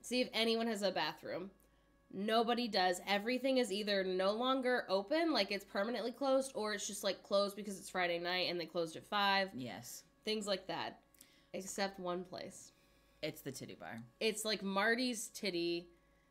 See if anyone has a bathroom. Nobody does. Everything is either no longer open, like it's permanently closed, or it's just like closed because it's Friday night and they closed at five. Yes. Things like that. Except one place. It's the titty bar. It's like Marty's Titty,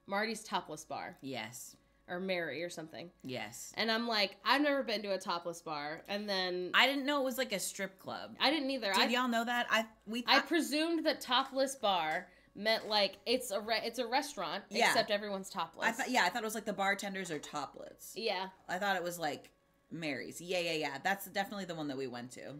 Marty's Topless Bar, Yes. Or Mary or something. Yes. And I'm like, I've never been to a topless bar. And then I, didn't know it was like a strip club. I didn't either. Did I, y'all know that? I we I presumed that topless bar meant like it's a re- it's a restaurant, Yeah. except everyone's topless. I thought yeah, I thought it was like the bartenders are topless. yeah. I thought it was like Mary's. Yeah, yeah, yeah. That's definitely the one that we went to.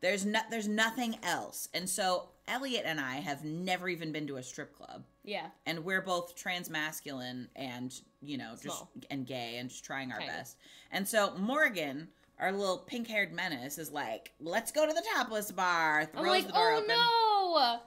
There's no, there's nothing else. And so Elliot and I have never even been to a strip club. Yeah. And we're both trans masculine and, you know, just Small. and gay and just trying our best. And so Morgan, our little pink-haired menace is like, "Let's go to the topless bar." Throws I'm like, the door oh open. no!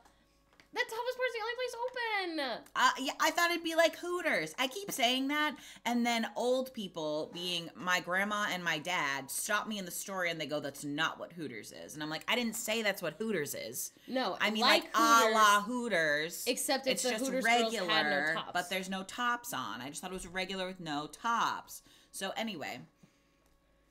That topless bar's the only place open. Uh, yeah, I thought it'd be like Hooters. I keep saying that, and then old people, being my grandma and my dad, stop me in the story and they go, "That's not what Hooters is." And I'm like, I didn't say that's what Hooters is. No, I mean, like, like, a Hooters, la Hooters. Except it's just Hooters regular, no but there's no tops on. I just thought it was regular with no tops. So anyway,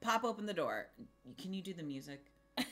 pop open the door. Can you do the music?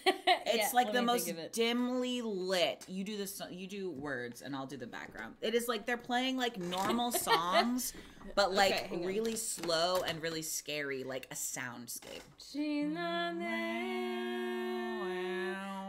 It's Yeah, like the most think of it. dimly lit. You do this. You do words, and I'll do the background. It is like they're playing like normal songs, but like Okay, hang on. really slow and really scary, like a soundscape. She's not there.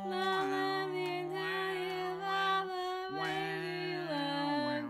Love of the entire love of when you love.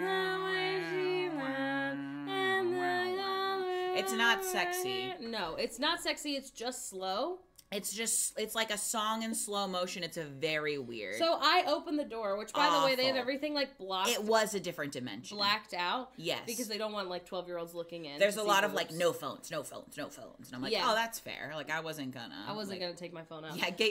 The way she loved and the color It's not sexy. No, it's not sexy. It's just slow. It's just it's like a song in slow motion. It's a very weird. So I open the door, which by the way, they have Awful. everything like blocked, it was a different dimension. blacked out. Yes. Because they don't want like twelve year olds looking in. There's to a see lot of like no phones, no phones, no phones, and I'm like, Yeah. oh, that's fair. Like I wasn't gonna. I wasn't gonna take my phone out. Yeah, get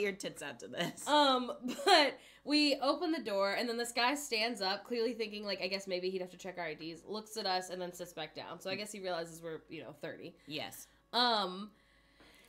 your tits out to this. Um, but we open the door, and then this guy stands up, clearly thinking like I guess maybe he'd have to check our IDs. Looks at us and then sits back down. So I guess he realizes we're you know thirty. yes. Um,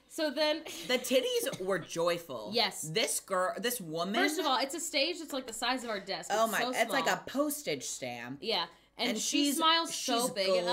so then. The titties were joyful. Yes. This girl, this woman. First of all, it's a stage that's like the size of our desk. oh It's my, so it's like a postage stamp. yeah, and, And, she smiles so she's big glowing.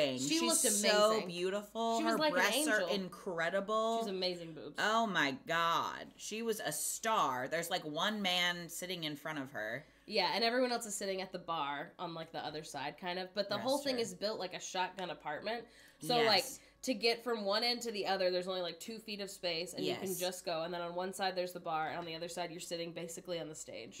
at us. She she's looked so beautiful. She was Her like an breasts are incredible. She's amazing boobs. Oh my god. She was a star. There's like one man sitting in front of her. Yeah, and everyone else is sitting at the bar on like the other side, kind of. But the whole thing Restaurant. is built like a shotgun apartment. So Yes. like to get from one end to the other, there's only like two feet of space, and you can just go. And then on one side there's the bar, and on the other side you're sitting basically on the stage.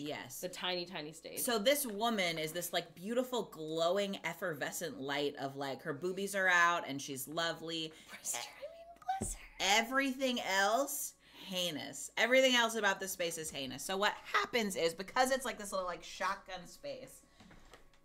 Yes. the tiny, tiny stage. So this woman is this like beautiful glowing effervescent light of like her boobies are out and she's lovely. Bless her, I mean, bless her. Everything else heinous. Everything else about this space is heinous. So what happens is because it's like this little like shotgun space,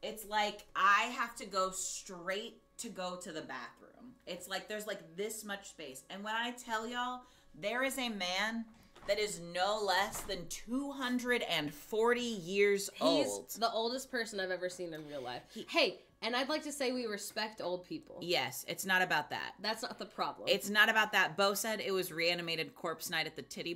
it's like I have to go straight to go to the bathroom. It's like there's like this much space. And when I tell y'all, there is a man that is no less than 240 years He's old. the oldest person I've ever seen in real life. hey, and I'd like to say we respect old people. Yes, it's not about that. That's not the problem. It's not about that. Bo said it was reanimated corpse night at the titty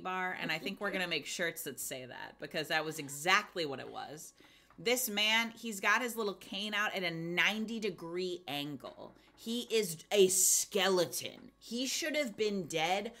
bar, and I think we're gonna make shirts that say that because that was exactly what it was. This man, he's got his little cane out at a 90 degree angle. He is a skeleton. He should have been dead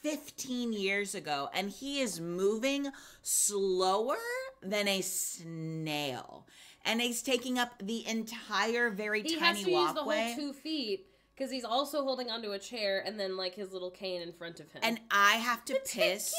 15 years ago, and he is moving slower than a snail. And he's taking up the entire very he tiny has to walkway. use the whole two feet because he's also holding onto a chair and then like his little cane in front of him. and I have to The piss.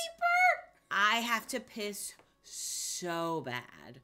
I have to piss so bad.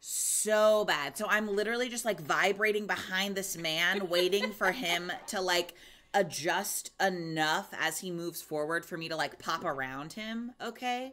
So bad. So I'm literally just like vibrating behind this man, waiting for him to like adjust enough as he moves forward for me to like pop around him. Okay.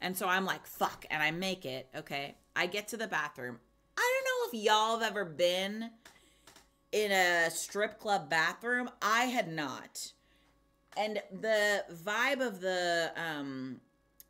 And so I'm like, fuck. And I make it. Okay. I get to the bathroom. I don't know if y'all have ever been in a strip club bathroom. I had not and the vibe of the um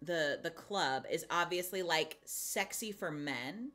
the the club is obviously like sexy for men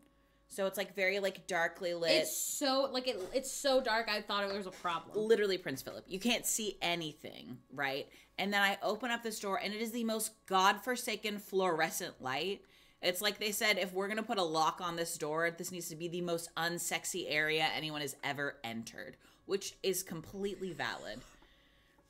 so it's like very like darkly lit It's so like it, it's so dark. I thought it was a problem. literally prince philip you can't see anything right and then i open up this door and it is the most godforsaken fluorescent light It's like they said if we're going to put a lock on this door, this needs to be the most unsexy area anyone has ever entered, which is completely valid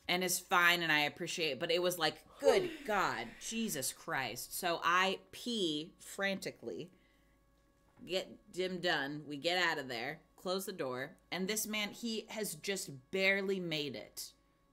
and is fine and I appreciate, but it was like, good God, Jesus Christ. So I pee frantically, get Dim done, we get out of there, close the door, and this man, he has just barely made it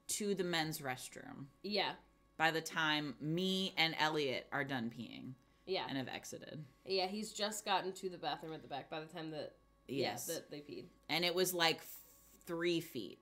to the men's restroom Yeah. by the time me and Elliot are done peeing Yeah. and have exited. Yeah, he's just gotten to the bathroom at the back by the time that Yes. yeah, that they peed. And it was like f- three feet,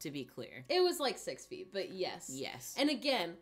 to be clear. It was like six feet, but yes. Yes. And again,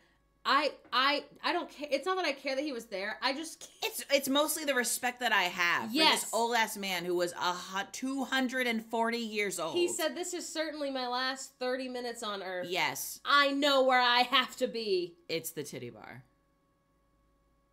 I I I don't care. It's not that I care that he was there. I just can't. It's it's mostly the respect that I have for this old ass man who was a hu- 240 years old. He said, "This is certainly my last thirty minutes on Earth. Yes, I know where I have to be." it's the titty bar.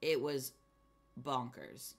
It was bonkers.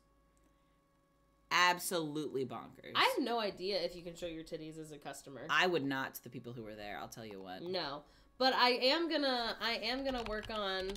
Absolutely bonkers. I have no idea if you can show your titties as a customer. I would not to the people who were there. I'll tell you what. No, but I am gonna I am gonna work on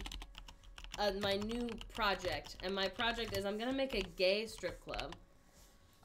uh, my new project, and my project is I'm gonna make a gay strip club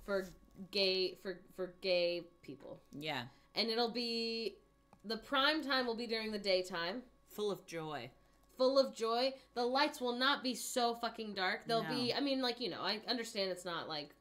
for gay for for gay people, Yeah, and it'll be the prime time will be during the daytime. full of joy. Full of joy. The lights will not be so fucking dark. They'll No. be. I mean, like you know, I understand it's not like.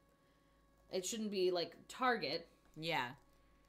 It shouldn't be like Target, Yeah,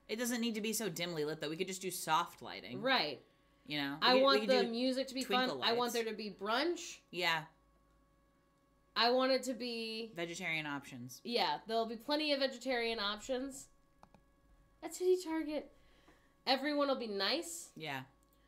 it doesn't need to be so dimly lit though. We could just do soft lighting. right? You know, I We could- we want the music to be fun. twinkle I want there to be brunch. yeah I want it to be vegetarian options. yeah. There'll be plenty of vegetarian options. A titty target. Everyone will be nice. Yeah,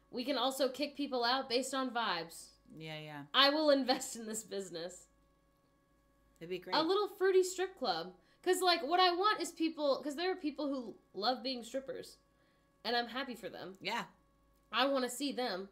We can also kick people out based on vibes. yeah, yeah. I will invest in this business. It'd be great. A little fruity strip club. Cause like what I want is people. Cause there are people who love being strippers, and I'm happy for them. yeah, I want to see them.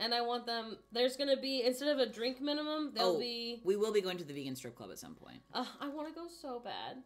And I want them. There's gonna be instead of a drink minimum, there'll Oh. be. we will be going to the vegan strip club at some point. Uh, I want to go so bad.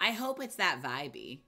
I hope it's that vibey.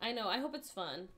I know. I hope it's fun.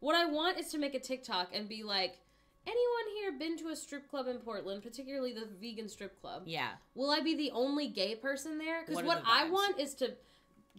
What I want is to make a TikTok and be like, anyone here been to a strip club in Portland, particularly the vegan strip club? Yeah, Will I be the only gay person there? Because What what, I want is to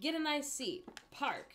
get a nice seat, park,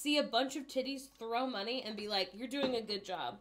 see a bunch of titties, throw money, and be like, "You're doing a good job."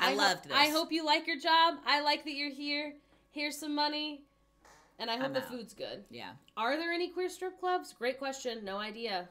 I, ho- loved this. I hope you like your job. I like that you're here. Here's some money, and I hope I'm the out. food's good. Yeah, Are there any queer strip clubs? Great question. No idea.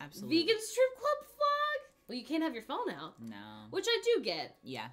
absolutely. Vegan strip club vlog? Well, you can't have your phone out, No. which I do get. Yeah.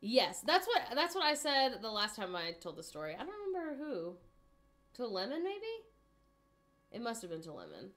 Yes, that's what that's what I said the last time I told the story. I don't remember who. To Lemon, maybe. It must have been to Lemon,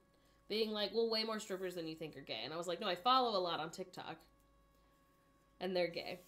being like, "Well, way more strippers than you think are gay," and I was like, "No, I follow a lot on TikTok, and they're gay."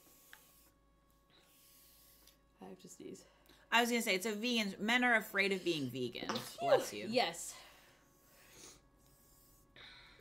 I have to sneeze. I was gonna say it's a vegan. Men are afraid of being vegan. Bless you. Yes.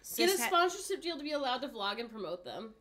Cis Get a sponsorship deal to be allowed to vlog and promote them.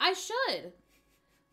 I should.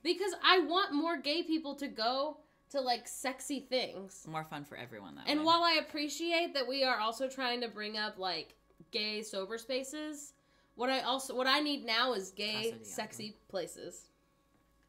Because I want more gay people to go to like sexy things. more fun for everyone that And way. while I appreciate that we are also trying to bring up like gay sober spaces, what I also what I need now is gay sexy places.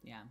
yeah,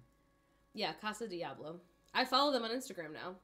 Yeah, Casa Diablo. I follow them on Instagram now.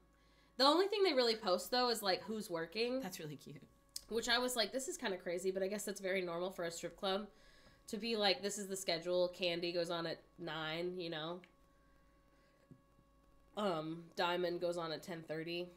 The only thing they really post though is like who's working. that's really cute. which I was like, this is kind of crazy, but I guess that's very normal for a strip club to be like, this is the schedule. Candy goes on at nine, you know. Um, Diamond goes on at ten thirty.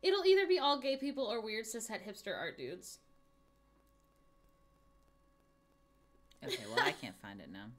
It'll either be all gay people or weird cishet hipster art dudes. Okay, well I can't find it now.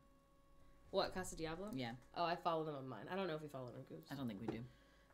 What Casa Diablo? Yeah, Oh, I follow them on mine. I don't know if we follow them on Goose. I don't think we do.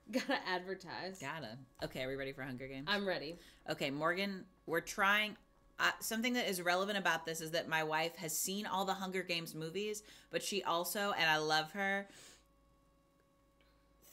Gotta advertise. Gotta. Okay, are we ready for Hunger Games? I'm ready. Okay, Morgan, we're trying. Uh, something that is relevant about this is that my wife has seen all the Hunger Games movies, but she also, and I love her,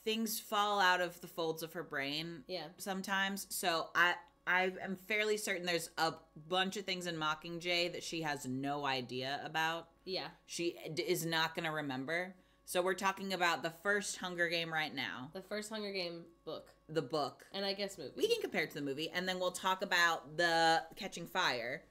things fall out of the folds of her brain Yeah. sometimes. So I I am fairly certain there's a bunch of things in Mockingjay that she has no idea about. Yeah. She d- is not going to remember. So we're talking about the first Hunger Game right now, The first Hunger Game book. The book. And I guess movie. We can compare it to the movie, and then we'll talk about the Catching Fire.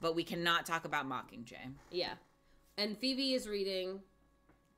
But we cannot talk about Mockingjay. Yeah. And Phoebe is reading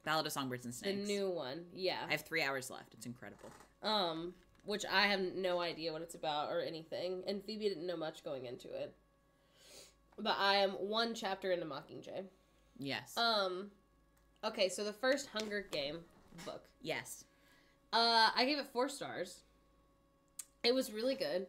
Ballad of Songbirds and Snakes. the new one. Yeah. I have three hours left. It's incredible. Um, which I have no idea what it's about or anything, and Phoebe didn't know much going into it. But I am one chapter into Mockingjay. Yes. Um, okay, so the first Hunger Game book. yes. Uh, I gave it four stars. It was really good.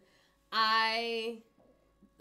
I,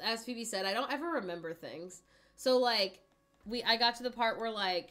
as Phoebe said, I don't ever remember things. So like, we I got to the part where like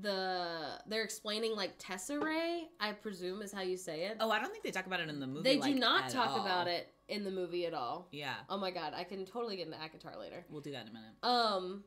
the they're explaining like tesserae. I presume is how you say it. Oh, I don't think they talk about it in the movie. they do like, not at talk all. about it in the movie at all. Yeah. Oh my god, I can totally get into Akatar later. We'll do that in a minute. Um,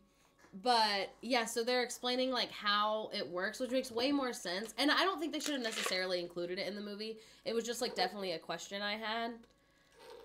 but yeah, so they're explaining like how it works, which makes way more sense. And I don't think they should have necessarily included it in the movie. It was just like definitely a question I had.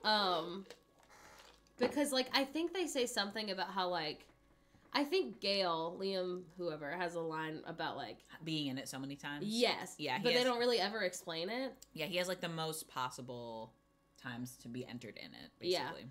Um, because like I think they say something about how like I think Gale Liam whoever has a line about like Being in it so many times. yes, Yeah, but they don't really ever explain it. Yeah, he has like the most possible times to be entered in it, Yeah. basically.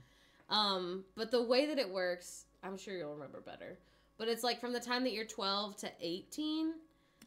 Um, but the way that it works, I'm sure you'll remember better. But it's like from the time that you're 12 to 18,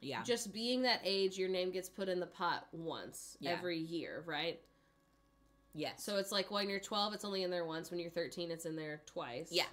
Yeah. just being that age, your name gets put in the pot once Yeah. every year, right? yes. So it's like when you're 12, it's only in there once. When you're 13, it's in there twice. yeah.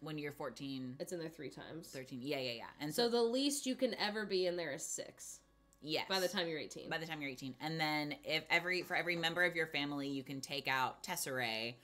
When you're 14, It's in there three times. 13. Yeah, yeah, yeah. And So so, the least you can ever be in there is six yes. by the time you're 18. by the time you're 18 and then if every for every member of your family you can take out tesserae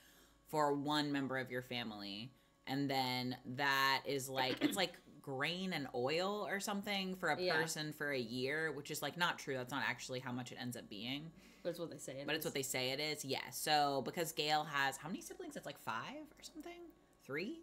for one member of your family and then that is like it's like grain and oil or something for a Yeah. person for a year which is like not true that's not actually how much it ends up being That's what they say. it but it's what they say it is yeah so because gale has how many siblings it's like five or something three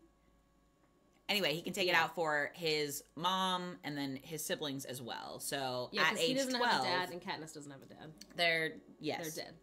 anyway he can take it out for his mom and then his siblings as well so Yeah, at because he doesn't 12 have a dad and Katniss doesn't have a dad. they're yes They're dead.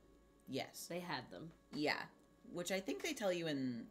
Yes. They had them. Yeah. Which I think they tell you in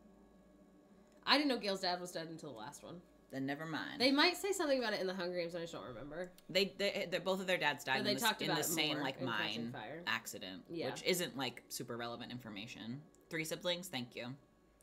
I didn't know Gale's dad was dead until the last one. then never mind. They might say something about it in the Hunger Games, and I just don't remember. they they they're, both of their dads died Or in they the, talked in about the same like in mine accident, Yeah. which isn't like super relevant information. Three siblings, thank you.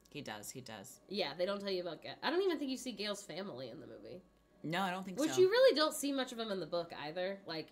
He does, he does. Yeah, they don't tell you about Gale. I don't even think you see Gale's family in the movie. No, I don't think Which so. Which you really don't see much of them in the book either. Like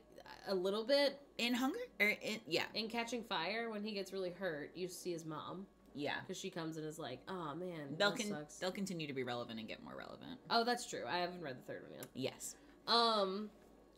a little bit in Hunger or in yeah. in Catching Fire when he gets really hurt, you see his mom Yeah. because she comes and is like, "Oh man, They'll that con- sucks." they'll continue to be relevant and get more relevant. Oh, that's true. I haven't read the third one yet. Yes. Um,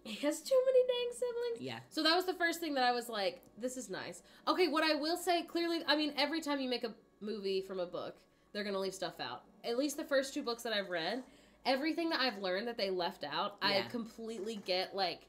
he has too many dang siblings. Yeah. So that was the first thing that I was like, "This is nice." Okay, what I will say clearly, I mean, every time you make a movie from a book, they're gonna leave stuff out. At least the first two books that I've read, everything that I've learned that they left out, I completely get like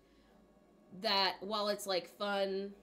that. While it's like fun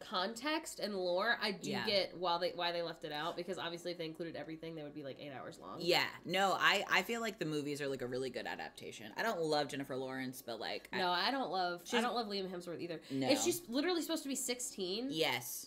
context and lore, I do Yeah. get why they why they left it out because obviously if they included everything, they would be like eight hours long. Yeah. No, I I feel like the movies are like a really good adaptation. I don't love Jennifer Lawrence, but like I- No, I don't love. I don't love Liam Hemsworth either. No. Is she literally supposed to be sixteen? yes.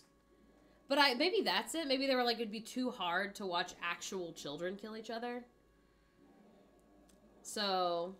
But I maybe that's it. Maybe they were like it'd be too hard to watch actual children kill each other. So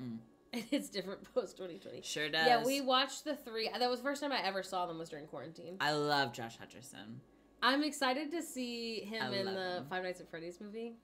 Mm. it's different post twenty twenty. Sure does. Yeah, we watched the three. That was the first time I ever saw them was during quarantine. I love Josh Hutcherson. I'm excited to see him I in the him. Five Nights at Freddy's movie.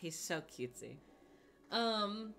He's so cutesy. Um,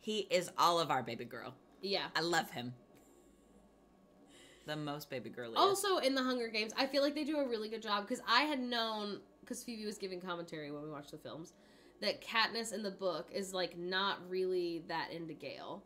He is all of our baby girl. yeah. I love him. The most baby girl. Also in the Hunger Games, I feel like they do a really good job because I had known because Phoebe was giving commentary when we watched the films that Katniss in the book is like not really that into Gale.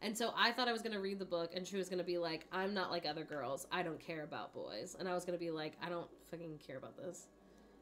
And so I thought I was going to read the book and she was going to be like, I'm not like other girls. I don't care about boys. And I was going to be like, I don't fucking care about this.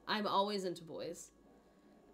I'm always into boys.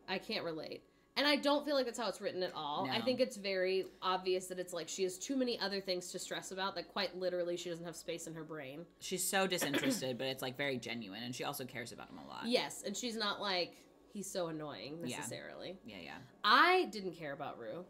I can't relate. And I don't feel like that's how it's written at all. I think it's very obvious that it's like she has too many other things to stress about that quite literally she doesn't have space in her brain. She's so disinterested, but it's like very genuine, and she also cares about him a lot. Yes, and she's not like he's so annoying Yeah. necessarily. yeah, yeah. I didn't care about Rue.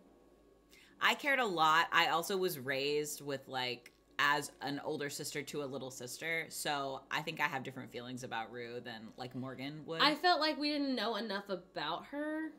I cared a lot. I also was raised with like as an older sister to a little sister, so I think I have different feelings about Rue than like Morgan would. I felt like we didn't know enough about her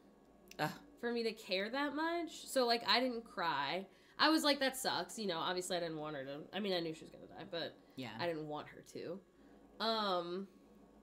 Ugh. for me to care that much. So like I didn't cry. I was like that sucks, you know. Obviously I didn't want her to. I mean, I knew she was going to die, but yeah. I didn't want her to. Um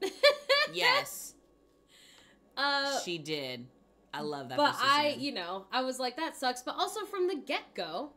yes. Uh, she did. I love that. but I, you know, I was like, that sucks. But also from the get go,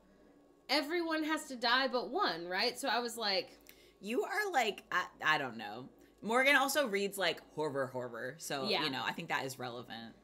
everyone has to die but one, right? So I was like, You are like I, I don't know. Morgan also reads like horror horror, so Yeah. you know I think that is relevant.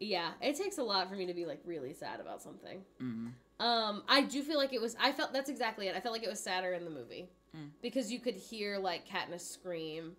yeah, it takes a lot for me to be like really sad about something. Mm. Um, I do feel like it was. I felt that's exactly it. I felt like it was sadder in the movie Mm. because you could hear like Katniss scream,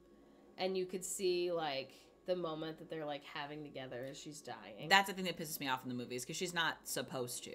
and you could see like the moment that they're like having together as she's dying. That's the thing that pisses me off in the movies because she's not supposed to.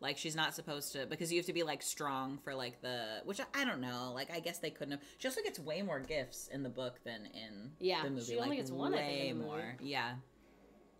Like she's not supposed to because you have to be like strong for like the which I, I don't know. Like I guess they couldn't have. She also gets way more gifts in the book than in Yeah, the movie. she only like, gets one, Way in the movie. more. Yeah.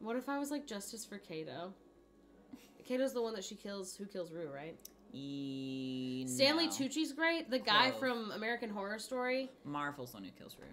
what if I was like justice for Cato? Cato's the one that she kills. Who kills Rue? Right. E- Stanley no. Tucci's great. The guy Close. from American Horror Story. Marvel's the one who kills Rue.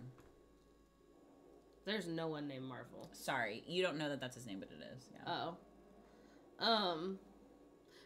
There's no one named Marvel. Sorry, you don't know that that's his name, but it is. Yeah. Oh. Um.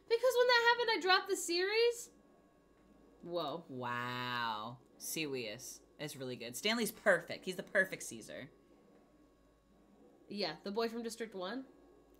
Because when that happened, I dropped the series. Whoa. Wow. Serious. It's really good. Stanley's perfect. He's the perfect Caesar. Yeah, the boy from District One.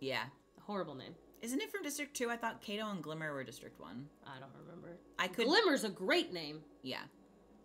Yeah. Horrible name. Isn't it from District 2? I thought Cato and Glimmer were District 1. I don't remember. I could. Glimmer's a great name. yeah.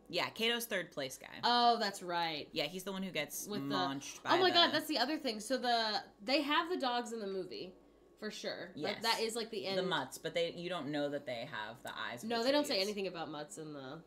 Yeah, Cato's third place guy. Oh, that's right. yeah, he's the one who gets With the- launched oh by Oh my the- god, that's the other thing. So the they have the dogs in the movie, for sure. Like, Yes. that is like the end. the mutts, but they you don't know that they have the eyes. No, the they don't say anything about mutts in the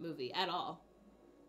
movie at all.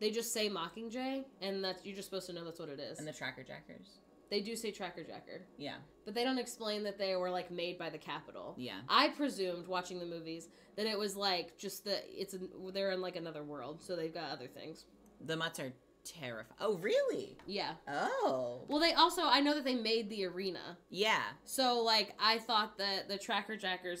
They just say Mockingjay, and that's you're just supposed to know that's what it is. And the Tracker Jackers. They do say Tracker Jacker, Yeah, but they don't explain that they were like made by the Capitol. yeah. I presumed watching the movies that it was like just the it's a, they're in like another world, so they've got other things. The mutts are terrifying. Oh, really? Yeah. Oh, Well, they also I know that they made the arena, yeah. so like I thought that the Tracker Jackers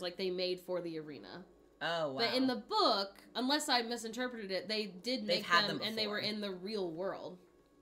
like they made for the arena, Oh, wow. but in the book, unless I misinterpreted it, they did make them, them and they were in the real world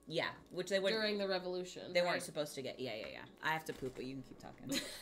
yeah, which they would. during the Revolution. They weren't supposed to get. Yeah, yeah, yeah. I have to poop, but you can keep talking.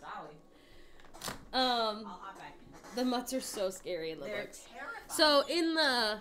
Sorry. um, I'll hop back in. the mutts are so scary in the They're books. terrifying. So in the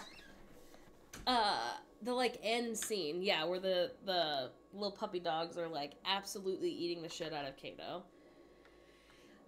uh the like end scene, yeah, where the the little puppy dogs are like absolutely eating the shit out of Cato.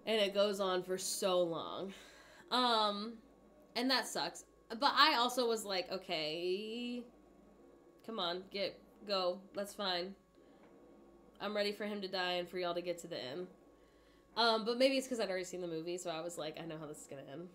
And it goes on for so long. Um and that sucks. But I also was like, okay, come on, get go. That's fine. I'm ready for him to die and for y'all to get to the end. Um, but maybe it's because I'd already seen the movie, so I was like, I know how this is gonna end.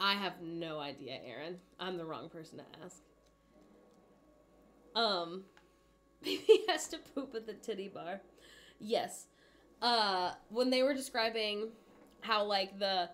I have no idea, Aaron. I'm the wrong person to ask. Um, maybe he has to poop at the titty bar. Yes. Uh, when they were describing how like the,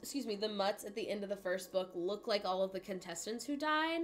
excuse me, the mutts at the end of the first book look like all of the contestants who died.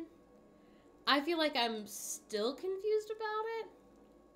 I feel like I'm still confused about it,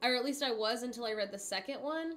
or at least I was until I read the second one,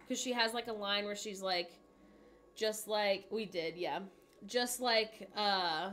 because she has like a line where she's like, just like we did, yeah. Just like uh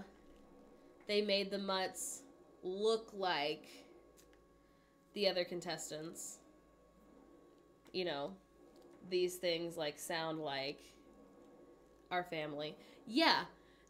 they made the mutts look like the other contestants. You know these things like sound like our family. Yeah.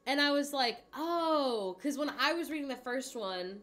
And i was like oh because when i was reading the first one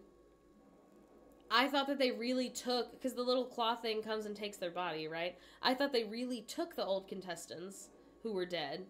i thought that they really took because the little claw thing comes and takes their body right i thought they really took the old contestants who were dead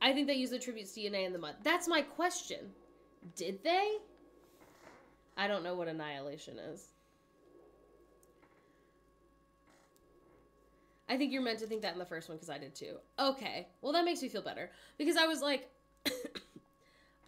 I think they used the tribute's DNA in the mud. That's my question. Did they? I don't know what annihilation is. I think you're meant to think that in the first one because I did too. Okay. Well, that makes me feel better. Because I was like,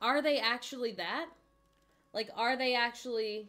are they actually that? Like, are they actually.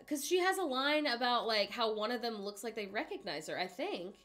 Because she has a line about, like, how one of them looks like they recognize her, I think.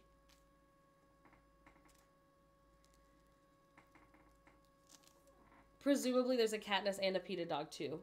Presumably, there's a Katniss and a Peeta dog too.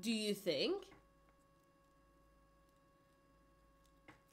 Do you think?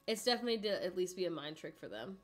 It's definitely to at least be a mind trick for them.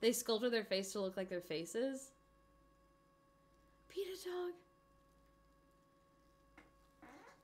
They sculpted their face to look like their faces. Peeta dog.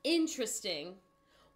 Interesting.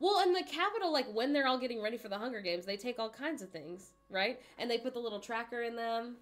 Well, in the Capitol, like when they're all getting ready for the Hunger Games, they take all kinds of things, right? And they put the little tracker in them.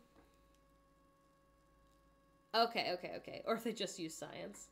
Okay, okay, okay. Or if they just use science.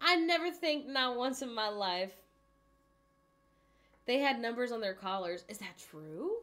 I never think not once in my life they had numbers on their collars. Is that true?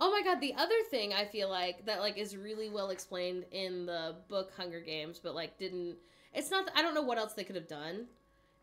Oh my god, the other thing I feel like that like is really well explained in the book Hunger Games, but like didn't it's not I don't know what else they could have done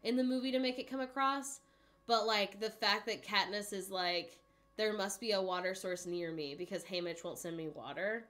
in the movie to make it come across, but like the fact that Katniss is like there must be a water source near me because Haymitch won't send me water.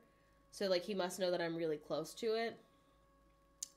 So like he must know that I'm really close to it.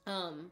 Um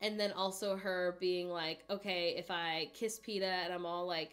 and then also her being like, okay, if I kiss Peeta and I'm all like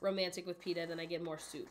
romantic with Peeta, then I get more soup.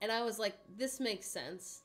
And I was like, this makes sense.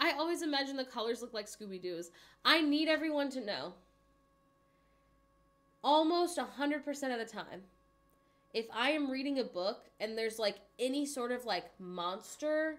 I always imagine the colors look like Scooby Doo's. I need everyone to know. Almost 100% of the time, if I am reading a book and there's like any sort of like monster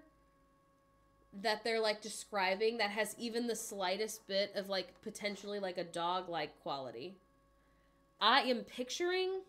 that they're like describing that has even the slightest bit of like potentially like a dog like quality, I am picturing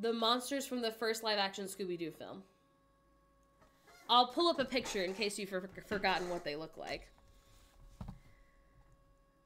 the monsters from the first live action Scooby Doo film. I'll pull up a picture in case you've for- forgotten what they look like.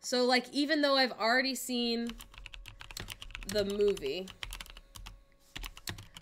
So, like, even though I've already seen the movie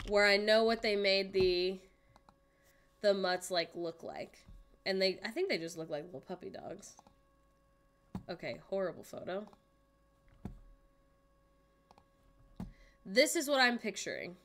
where I know what they made the the mutts like look like, and they I think they just look like little puppy dogs. Okay, horrible photo. This is what I'm picturing.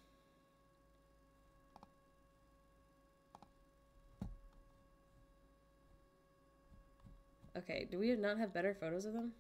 Okay, do we not have better photos of them?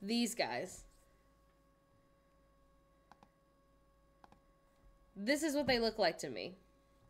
These guys. This is what they look like to me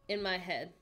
in my head.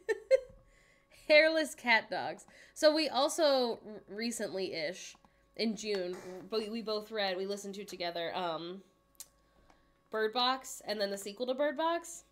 Hairless cat dogs. So we also recently ish in June, but we both read, we listened to together um Bird Box and then the sequel to Bird Box.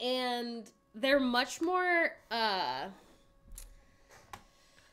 And they're much more uh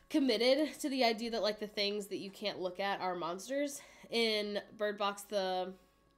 committed to the idea that like the things that you can't look at are monsters in Bird Box the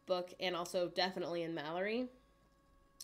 book and also definitely in Malorie,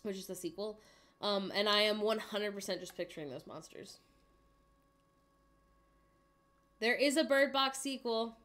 which is the sequel. Um, and I am 100% just picturing those monsters. There is a Bird Box sequel.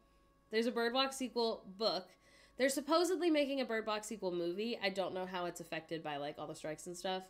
There's a Bird Box sequel book. They're supposedly making a Bird Box sequel movie. I don't know how it's affected by like all the strikes and stuff.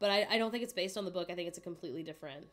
But I, I don't think it's based on the book. I think it's a completely different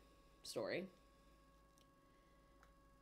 story.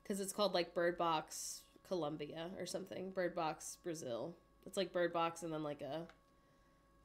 Because it's called like Bird Box Colombia or something. Bird Box Brazil. It's like Bird Box and then like a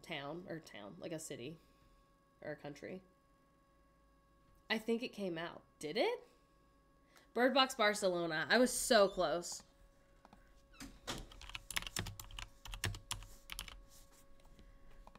town or town, like a city or a country. I think it came out. Did it? Bird Box Barcelona. I was so close.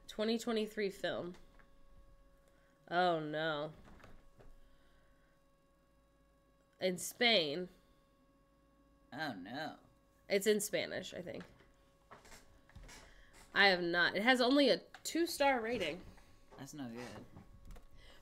Twenty twenty three film. Oh no. In Spain. Oh no. It's in Spanish, I think. I have not. It has only a two star rating. That's no good.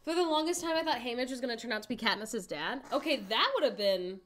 For the longest time, I thought Haymitch was going to turn out to be Katniss's dad. Okay, that would have been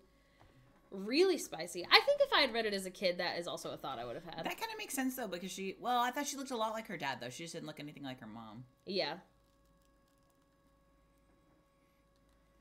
really spicy. I think if I had read it as a kid, that is also a thought I would have had. That kind of makes sense though because she. Well, I thought she looked a lot like her dad though. She just didn't look anything like her mom. Yeah.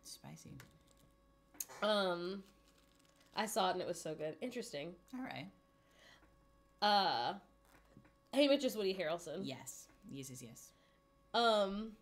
Spicy. Um, I saw it and it was so good. Interesting. All right. Uh, Haymitch is Woody Harrelson. Yes. Yes. Yes. Yes. Um,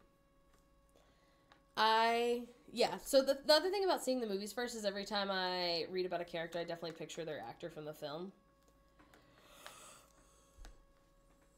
I yeah. So the the other thing about seeing the movies first is every time I read about a character, I definitely picture their actor from the film.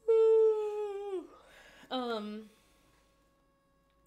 Um,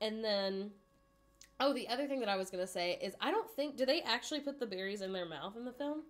and then, oh, the other thing that I was gonna say is I don't think do they actually put the berries in their mouth in the film?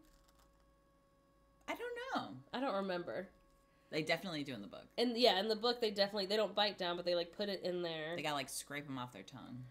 I don't know. I don't remember. They definitely do in the book. And yeah, in the book they definitely they don't bite down, but they like put it in there. They got like scrape them off their tongue.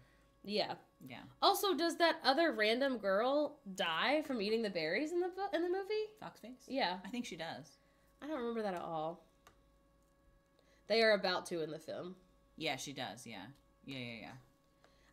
Yeah. Yeah. Also, does that other random girl die from eating the berries in the in the movie? Foxface. Yeah, I think she does. I don't remember that at all. They are about to in the film. Yeah, she does. Yeah. Yeah. Yeah. Yeah.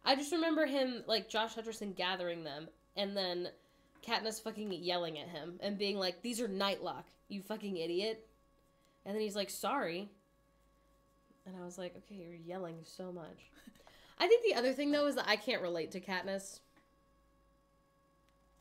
I just remember him like Josh Hutcherson gathering them, and then Katniss fucking yelling at him and being like, "These are Nightlock, you fucking idiot," and then he's like, "Sorry," and I was like, "Okay, you're yelling so much." I think the other thing though is that I can't relate to Katniss.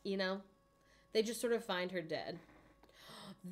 You know, they just sort of find her dead.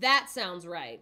That sounds right.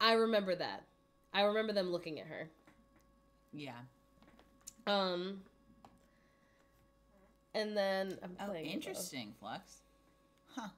I remember that. I remember them looking at her. Yeah. Um, and then I'm Oh, playing with both. interesting, Flux. Huh.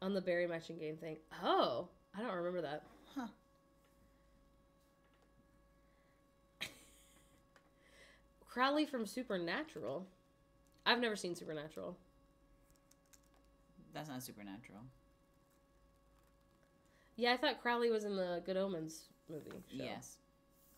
on the berry matching game thing. Oh, I don't remember that. Huh. Crowley from Supernatural. I've never seen Supernatural. That's not supernatural. Yeah, I thought Crowley was in the Good Omens movie. Show. Yes.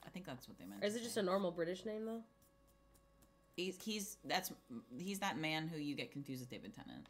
I think that's what they meant. Or is it just a normal British name though? He's he's that's he's that man who you get confused with David Tennant.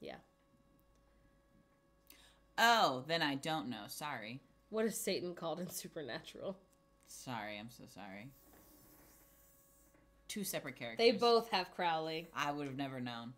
Yeah. Oh, then I don't know. Sorry. What is Satan called in Supernatural? Sorry, I'm so sorry. Two separate characters. They both have Crowley. I would have never known.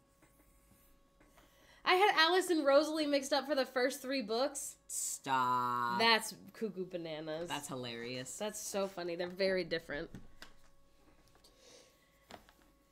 I had Alice and Rosalie mixed up for the first three books. Stop. That's cuckoo bananas. That's hilarious. That's so funny. They're very different.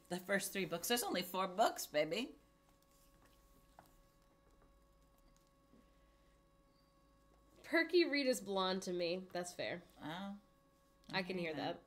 The first three books. There's only four books, baby. Perky Reed is blonde to me. That's fair. Oh. I can hear that.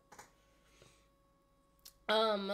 that. Um,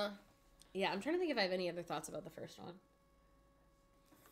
yeah, I'm trying to think if I have any other thoughts about the first one.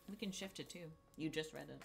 We can shift it too. You just read it.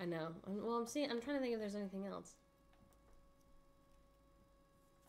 I know. I'm, well, I'm seeing. I'm trying to think if there's anything else.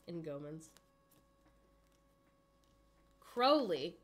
In Gomans. Crowley.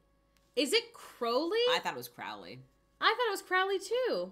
Is it Crowley? I thought it was Crowley. I thought it was Crowley too.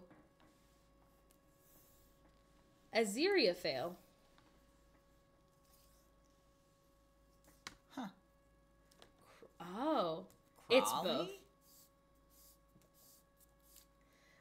Aziraphale. Huh. Oh. It's both.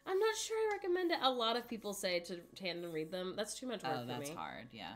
I'm not sure I recommend it. A lot of people say to tandem read them. That's too much work Oh, for that's hard. Yeah.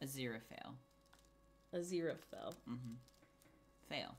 A zero fail. Mm-hmm. Fail.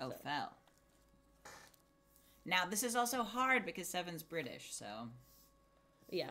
Oh, fell. Now this is also hard because Seven's British, so Yeah.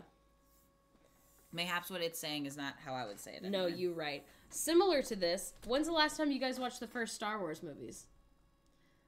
mayhaps what it's saying is not how I would say it. No, anyway. you right. Similar to this, when's the last time you guys watched the first Star Wars movies?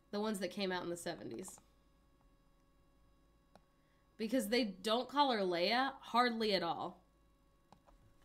The ones that came out in the 70s. Because they don't call her Leia hardly at all.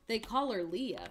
They call her Leah.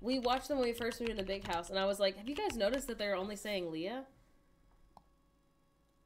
We watched them when we first moved in the big house, and I was like, Have you guys noticed that they're only saying Leah?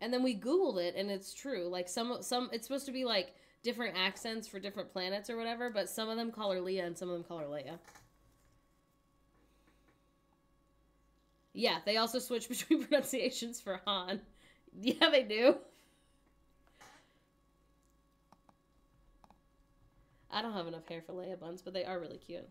And then we Googled it, and it's true. Like some some it's supposed to be like different accents for different planets or whatever, but some of them call her Leah and some of them call her Leia. Yeah, they also switch between pronunciations for Han. Yeah, they do. I don't have enough hair for Leia buns, but they are really cute.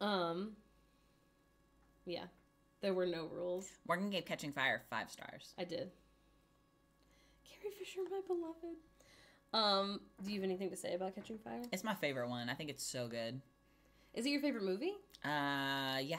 Um, yeah, there were no rules. Morgan gave Catching Fire five stars. I did. Carrie Fisher, my beloved. Um, do you have anything to say about Catching Fire? It's my favorite one. I think it's so good. Is it your favorite movie? Uh, yeah.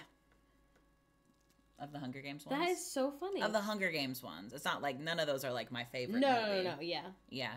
Of the Hunger Games ones. That is so funny. of the Hunger Games ones. It's not like none of those are like my no, favorite. no, no, no, yeah, Yeah.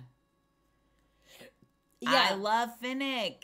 yeah. I love Finnick.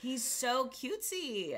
He's so cutesy.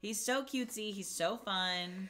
He's so cutesy. He's so fun.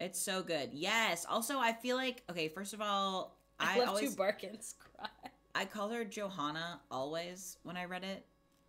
It's so good. Yes. Also, I feel like okay. First of all, I, I, love always Barkins cry. I call her Johanna always when I read it,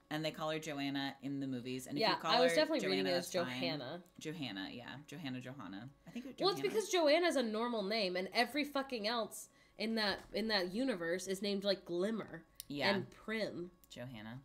and they call her Joanna in the movies. And if Yeah, you call I was her definitely Joanna, reading it as that's fine. Johanna. Johanna, yeah, Johanna, Johanna. I think. It, Well, it's Johanna. because Joanna's a normal name, and every fucking else in that in that universe is named like Glimmer yeah, and Prim. Johanna.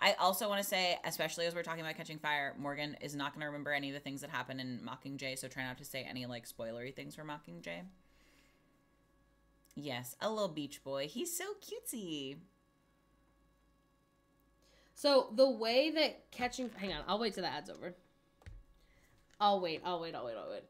I also want to say, especially as we're talking about Catching Fire, Morgan is not going to remember any of the things that happen in Mockingjay, so try not to say any like spoilery things for Mockingjay. Yes, a little beach boy. He's so cutesy. So the way that catching hang on, I'll wait till the ad's over. I'll wait, I'll wait, I'll wait, I'll wait.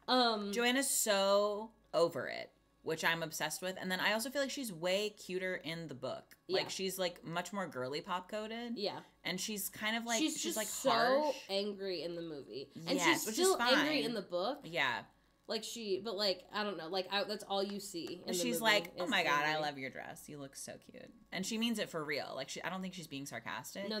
Um Joanna's so over it, which I'm obsessed with. And then I also feel like she's way cuter in the book. Like Yeah. she's like much more girly pop coded. yeah. And she's kind of like she's, she's, just like so harsh. angry in the movie. And Yes, she's which is still angry in the book. Yeah. Like she, but like I don't know, like I, that's all you see. In the she's like, "Oh my god, I love your dress. You look so cute." And she means it for real. Like she I don't think she's being sarcastic. No,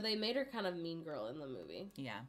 they made her kind of mean girl in the movie. Yeah.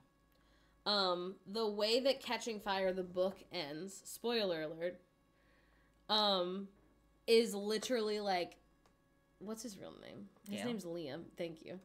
Um, the way that Catching Fire the book ends, spoiler alert, um, is literally like, what's his real name? His Gale. name's Liam. Thank you.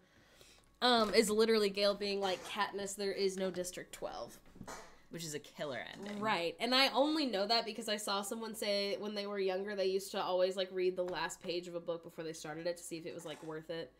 Um, is literally Gale being like, Katniss, there is no District Twelve. Which is a killer ending. Right. And I only know that because I saw someone say when they were younger they used to always like read the last page of a book before they started it to see if it was like worth it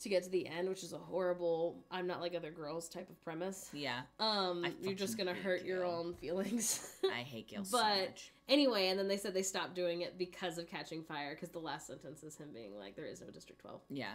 to get to the end, which is a horrible I'm not like other girls type of premise. Yeah. Um you're just going to hurt your own feelings. I hate Gil so But- much. anyway, and then they said they stopped doing it because of catching fire because the last sentence is him being like there is no district 12. Yeah.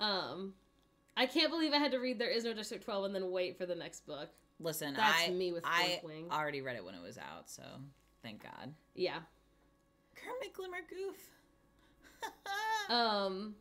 Um I can't believe I had to read there is no district 12 and then wait for the next book. Listen, That's I me with I Wing. already read it when it was out, so thank God. Yeah. Kermit Glimmer Goof. Um,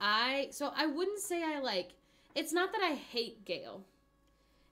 I so I wouldn't say I like. It's not that I hate Gale.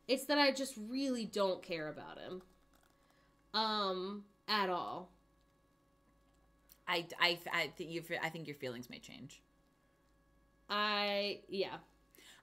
It's that I just really don't care about him. Um, at all. I I I think you I think your feelings may change. I yeah.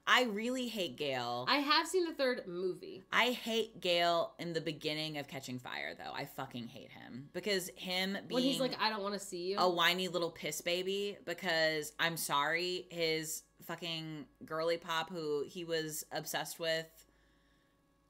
I really hate Gale. I have seen the third movie. I hate Gale in the beginning of Catching Fire, though. I fucking hate him because him being When he's like, I don't want to see you. a whiny little piss baby. Because I'm sorry, his fucking girly pop, who he was obsessed with,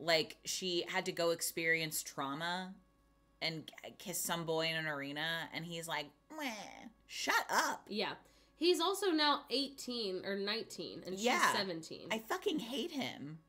like she had to go experience trauma and kiss some boy in an arena, and he's like, "Shut up." Yeah. He's also now 18 or 19 and she's Yeah. 17. I fucking hate him.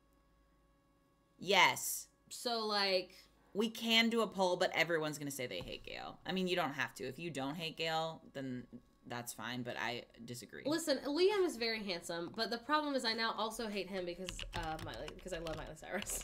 Yes. so like We can do a poll, but everyone's gonna say they hate Gale. I mean, you don't have to. If you don't hate Gale, then that's fine. But I disagree. listen, Liam is very handsome, but the problem is I now also hate him because uh Miley because I love Miley Cyrus.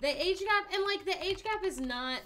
The age gap and like the age gap is not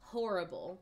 horrible.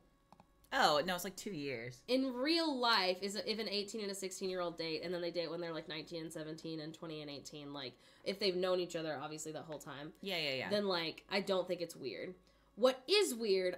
Oh no, it's like two years. In real life, is if an 18 and a 16 year old date and then they date when they're like 19 and 17 and 20 and 18, like if they've known each other obviously the whole time, Yeah, yeah, yeah. then like I don't think it's weird. What is weird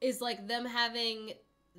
is like them having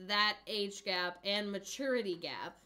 that age gap and maturity gap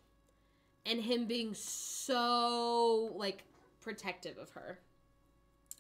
and him being so like protective of her.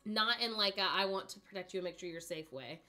Not in like a, I want to protect you and make sure you're safe way.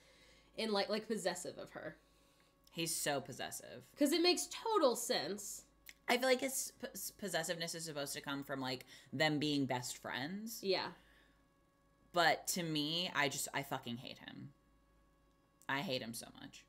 In like like possessive of her. He's so possessive. Cuz it makes total sense. I feel like his p- possessiveness is supposed to come from like them being best friends. Yeah. But to me, I just I fucking hate him. I hate him so much.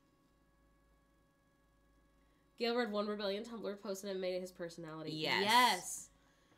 Gilbert One Rebellion Tumblr posted and made it his personality. Yes. Yes.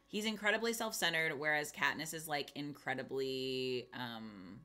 He's incredibly self-centered, whereas Katniss is like incredibly um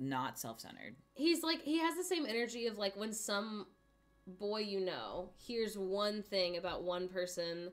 not self-centered. he's like he has the same energy of like when some boy you know hears one thing about one person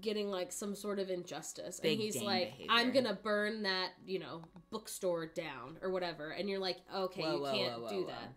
getting like some sort of injustice Big and he's like behavior. i'm gonna burn that you know bookstore down or whatever and you're like okay Whoa, you whoa, can't whoa, do that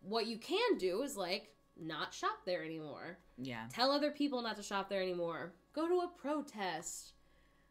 what you can do is like not shop there anymore Yeah. tell other people not to shop there anymore go to a protest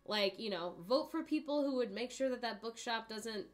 like you know vote for people who would make sure that that bookshop doesn't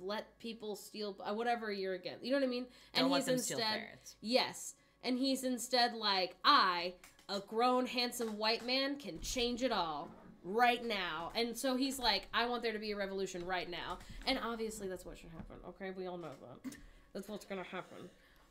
let people steal uh, whatever you're against you know what i mean? And Don't let he's them instead yes. And he's instead like i a grown handsome white man can change it all right now. And so he's like i want there to be a revolution right now. And obviously that's what should happen okay? We all know that. That's what's gonna happen.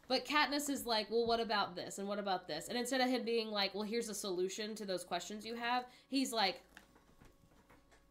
But Katniss is like, well, what about this and what about this? And instead of him being like, well, here's a solution to those questions you have, he's like,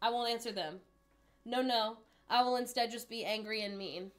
I won't answer them. No, no. I will instead just be angry and mean.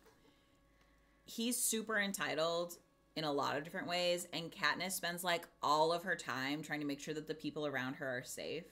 He's super entitled in a lot of different ways, and Katniss spends like all of her time trying to make sure that the people around her are safe.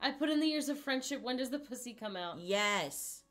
I put in the years of friendship. When does the pussy come out? Yes.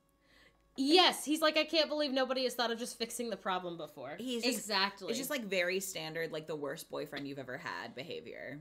Yes, he's like, I can't believe nobody has thought of just fixing the problem before. He's just- exactly. It's just like very standard, like the worst boyfriend you've ever had behavior.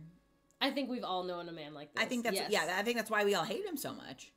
I think we've all known a man like this. I think that's Yes. yeah. I think that's why we all hate him so much.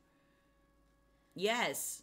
Yes.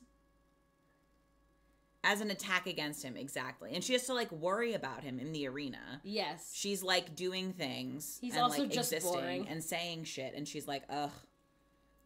As an attack against him, exactly, and she has to like worry about him in the arena. Yes. She's like doing things. He's and, also like, just existing boring. and saying shit, and she's like, ugh.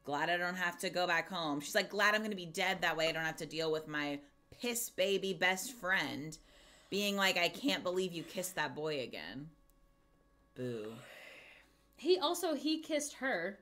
Glad I don't have to go back home. She's like, glad I'm gonna be dead. That way I don't have to deal with my piss baby best friend being like, I can't believe you kissed that boy again. Boo. He also he kissed her,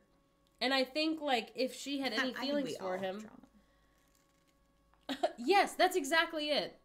and I think like if she had any feelings for him, trauma. yes, that's exactly it.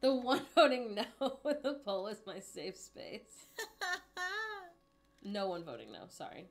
The one voting no with the poll is my safe space. No one voting no. Sorry.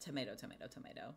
tomato, tomato, tomato.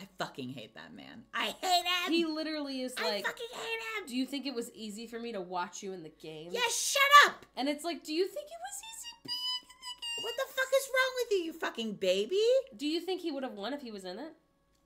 I fucking hate that man. I hate him. He literally is I like, fucking hate him. "Do you think it was easy for me to watch you in the game?" Yeah, shut up. And it's like, "Do you think it was easy being in the game?" What the fuck is wrong with you, you fucking baby? Do you think he would have won if he was in it?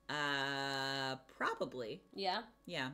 Uh, probably. Yeah. Yeah.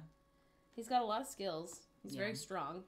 He's got a lot of skills. He's Yeah. very strong.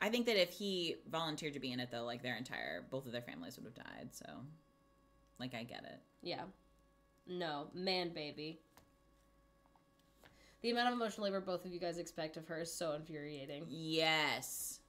I think that if he volunteered to be in it, though, like their entire, both of their families would have died. So, like, I get it. Yeah. No, man baby. The amount of emotional labor both of you guys expect of her is so infuriating. Yes,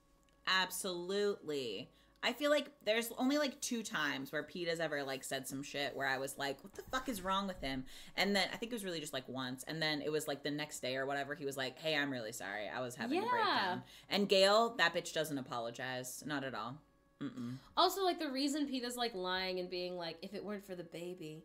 absolutely. I feel like there's only like two times where Pete has ever like said some shit where I was like, "What the fuck is wrong with him?" And then I think it was really just like once, and then it was like the next day or whatever. He was like, "Hey, I'm really sorry. I was having a Yeah. breakdown." And Gale, that bitch doesn't apologize, not at all. Mm-mm. Also, like the reason Peeta's like lying and being like, if it weren't for the baby,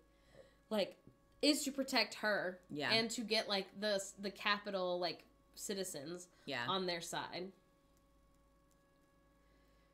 like, is to protect her. Yeah. And to get like the the Capitol like citizens Yeah, on their side.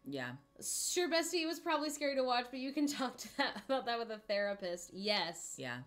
Yeah. Sure, Bestie, it was probably scary to watch, but you can talk to that about that with a therapist. Yes. Yeah.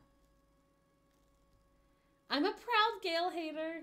I'm a proud Gale hater.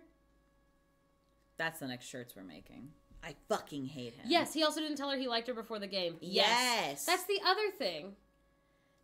That's the next shirts we're making. I fucking hate him. Yes, he also didn't tell her he liked her before the game. Yes. That's the other thing.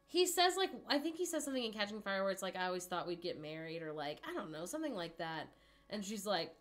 He says like I think he says something in Catching Fire where it's like I always thought we'd get married or like I don't know, something like that. And she's like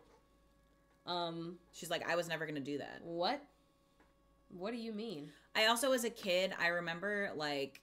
um She's like, I was never gonna do that. what? What do you mean? I also, as a kid, I remember like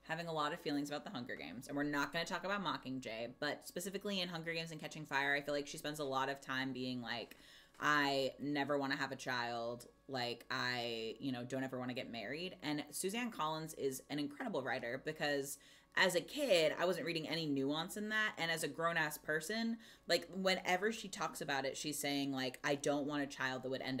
having a lot of feelings about the Hunger Games, and we're not going to talk about Mockingjay, but specifically in Hunger Games and Catching Fire, I feel like she spends a lot of time being like, I never want to have a child. Like, I, you know, don't ever want to get married. And Suzanne Collins is an incredible writer because as a kid, I wasn't reading any nuance in that. And as a grown ass person, like, whenever she talks about it, she's saying, like, I don't want a child that would end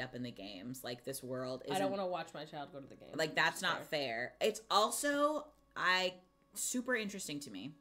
up in the games. Like, this world is I don't want to watch my child go to the game. like that's not fair. It's also I super interesting to me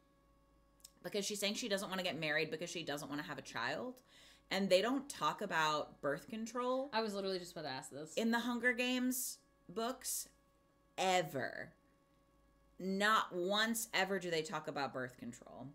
because she's saying she doesn't want to get married because she doesn't want to have a child, and they don't talk about birth control I was literally just about to ask this. in the Hunger Games books ever. Not once ever do they talk about birth control.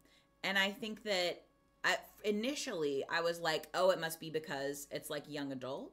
And I think that I, initially I was like, oh, it must be because it's like young adult.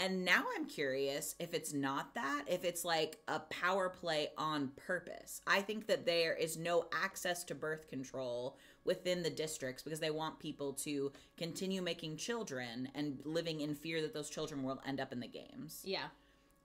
And now I'm curious if it's not that, if it's like a power play on purpose. I think that there is no access to birth control within the districts because they want people to continue making children and living in fear that those children will end up in the games. yeah.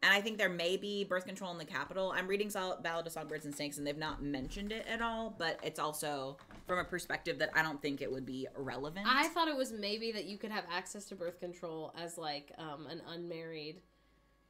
And I think there may be birth control in the Capitol. I'm reading Sol- Ballad of Songbirds and Snakes, and they've not mentioned it at all. But it's also from a perspective that I don't think it would be relevant. I thought it was maybe that you could have access to birth control as like um, an unmarried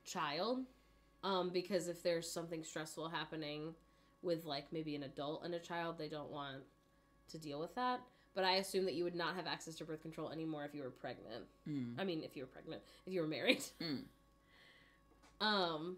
child, um, because if there's something stressful happening with like maybe an adult and a child, they don't want to deal with that. But I assume that you would not have access to birth control anymore if you were pregnant. Mm. I mean, if you were pregnant, if you were married. Mm. Um,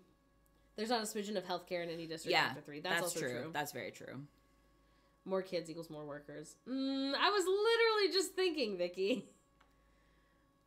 there's not a smidgen of healthcare in any district yeah, after three. That's, that's, also true. true. That's very true. More kids equals more workers. Mm, I was literally just thinking, Vicky.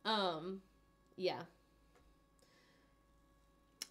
Um, yeah.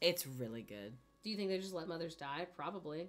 It's really good. Do you think they just let mothers die? Probably.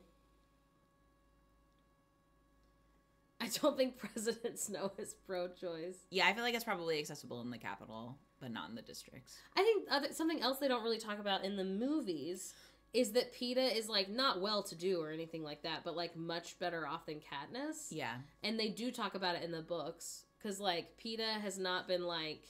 I don't think President Snow is pro-choice. Yeah, I feel like it's probably accessible in the Capitol, but not in the districts. I think other, something else they don't really talk about in the movies is that Peeta is like not well-to-do or anything like that, but like much better off than Katniss. Yeah. And they do talk about it in the books because like Peeta has not been like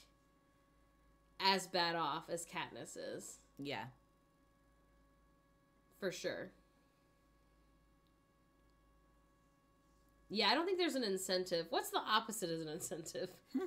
as bad off as Katniss is Yeah. for sure. Yeah, I don't think there's an incentive. What's the opposite of an incentive?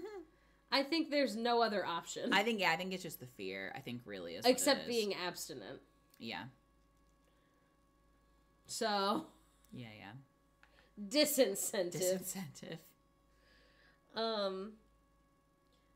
I think there's no other option I think yeah, I think it's just the fear. I think really is except is. being abstinent. Yeah. So, Yeah, yeah. disincentive. Disincentive. Um.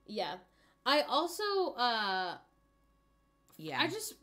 Yeah, I also uh Yeah. I just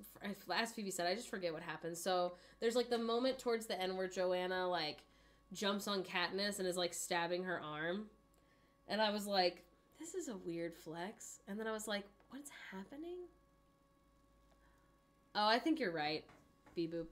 as Phoebe said, I just forget what happens. So there's like the moment towards the end where Joanna like jumps on Katniss and is like stabbing her arm, and I was like, this is a weird flex. And then I was like, what's happening? Oh, I think you're right, B boop.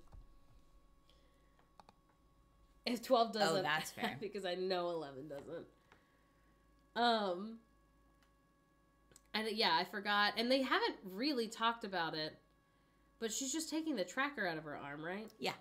If twelve doesn't, Oh, that's fair. because I know eleven doesn't. Um. And yeah, I forgot. And they haven't really talked about it. But she's just taking the tracker out of her arm, right? Yeah.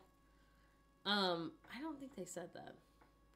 Um, I don't think they said that.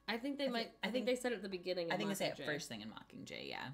I think they I might. think- I, think, they said it at the beginning. I think they say it first thing in Mockingjay, yeah.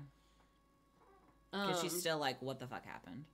Because Um, she's still like, what the fuck happened?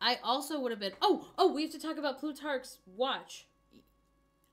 I also would have been. Oh, oh, we have to talk about Plutarch's watch.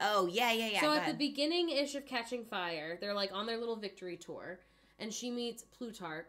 Oh, yeah, yeah, yeah. so at the beginning ish of Catching Fire, they're like on their little victory tour, and she meets Plutarch,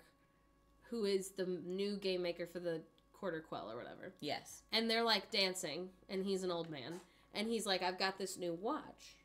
who is the new game maker for the Quarter Quell or whatever. Yes. and they're like dancing and he's an old man and he's like i've got this new watch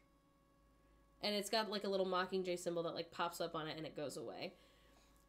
and it's got like a little mockingjay symbol that like pops up on it and it goes away.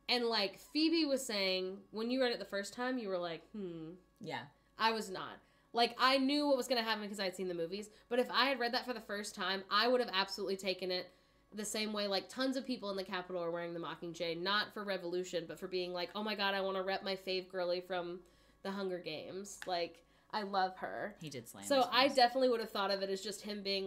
And like phoebe was saying when you read it the first time you were like hmm. Yeah. i was not. Like i knew what was going to happen because i had seen the movies but if i had read that for the first time i would have absolutely taken it the same way like tons of people in the capitol are wearing the mockingjay not for revolution but for being like oh my god i want to rep my fave girly from the hunger games. Like i love her He did slam. so I definitely would have thought of it as just him being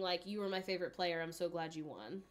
like, "You were my favorite player. I'm so glad you won,"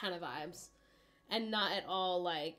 kind of vibes, and not at all like.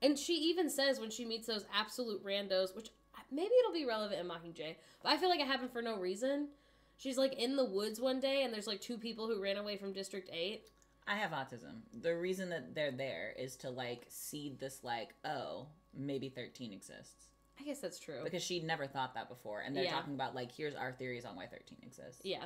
And she even says when she meets those absolute randos, which maybe it'll be relevant in Mockingjay, but I feel like it happened for no reason. She's like in the woods one day, and there's like two people who ran away from District Eight. I have autism. The reason that they're there is to like seed this like, oh, maybe 13 exists. I guess that's true. Because she'd never thought that before. And they're Yeah. talking about like, here's our theories on why 13 exists. yeah,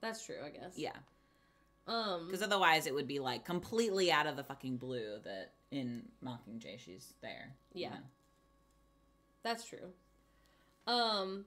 that's true. I guess. Yeah. Um. Because otherwise it would be like completely out of the fucking blue that in Mockingjay she's there. you Yeah. know? That's true. Um,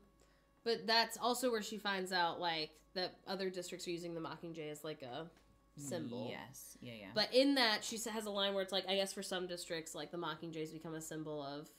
but that's also where she finds out like that other districts are using the Mockingjay as like a symbol. Yes. Yeah, yeah. But in that, she has a line where it's like, I guess for some districts, like the Mockingjays become a symbol of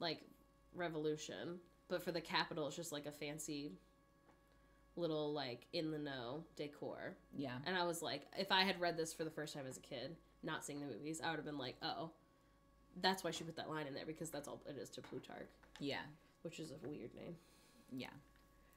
like revolution. But for the Capitol, it's just like a fancy little like in the know decor. yeah. And I was like, if I had read this for the first time as a kid, not seeing the movies, I would have been like, oh, that's why she put that line in there because that's all it is to Plutarch, Yeah. which is a weird name. Yeah.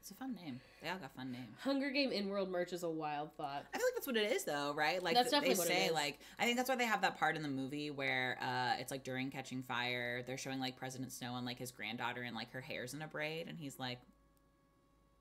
It's a fun name. They all got fun names. Hunger Game in world merch is a wild thought. I feel like that's what it is, though, right? Like That's th- they say, like I think that's why they have that part in the movie where uh, it's like during Catching Fire, they're showing like President Snow and like his granddaughter, and like her hair's in a braid, and he's like,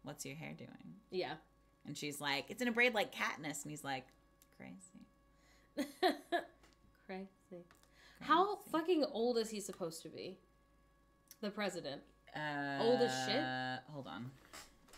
"What's your hair doing?" Yeah. And she's like, "It's in a braid like Katniss," and he's like, "Crazy." Crazy. How fucking old is he supposed to be? The president. Uh, Old as shit? Hold on,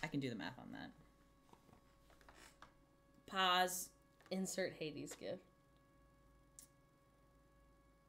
I can do the math on that. Pause. Insert Hades gift.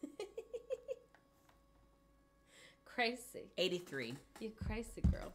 crazy. Eighty-three. You crazy girl.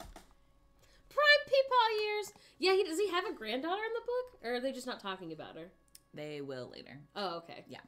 Prime peepaw years. Yeah, he does he have a granddaughter in the book? Or are they just not talking about her? They will later. Oh, okay. Yeah.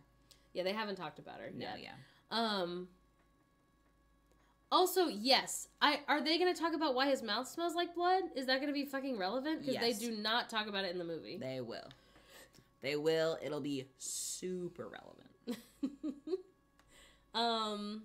Yeah, they haven't talked about her No, yet. yeah. Um also, yes. I are they going to talk about why his mouth smells like blood? Is that going to be fucking relevant because Yes. they do not talk about it in the movie. They will. They will. It'll be super relevant. um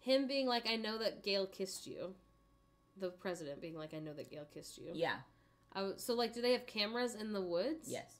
him being like I know that Gale kissed you. The president being like I know that Gale kissed you. Yeah. I w- so like do they have cameras in the woods? Yes.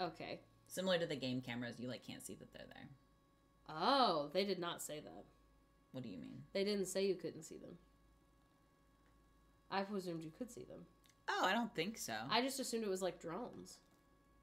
Okay. Similar to the game cameras, you like can't see that they're there. Oh, they did not say that. What do you mean? They didn't say you couldn't see them. I presumed you could see them. Oh, I don't think so. I just assumed it was like drones.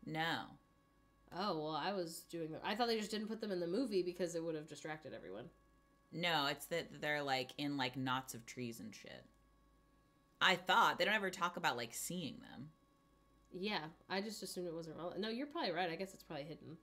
no. Oh well, I was doing. I thought they just didn't put them in the movie because it would have distracted everyone. No, it's that they're like in like knots of trees and shit. I thought they don't ever talk about like seeing them. Yeah, I just assumed it wasn't relevant. No, you're probably right. I guess it's probably hidden.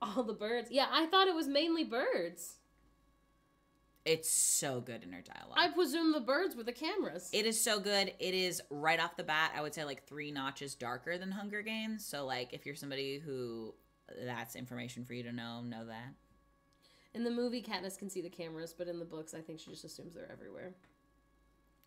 All the birds. Yeah, I thought it was mainly birds. It's so good in her dialogue. I presume the birds were the cameras. It is so good. It is right off the bat, I would say like three notches darker than Hunger Games. So like if you're somebody who that's information for you to know, know that. in the movie, Katniss can see the cameras, but in the books, I think she just assumes they're everywhere.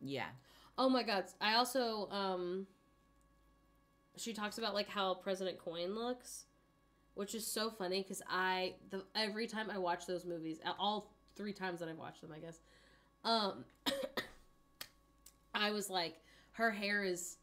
Yeah. Oh my god! I also um. She talks about like how President Coin looks, which is so funny because I the every time I watch those movies, all three times that I've watched them, I guess, um, I was like, her hair is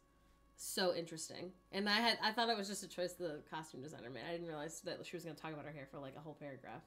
so interesting, and I had I thought it was just a choice the costume designer made. I didn't realize that she was going to talk about her hair for like a whole paragraph.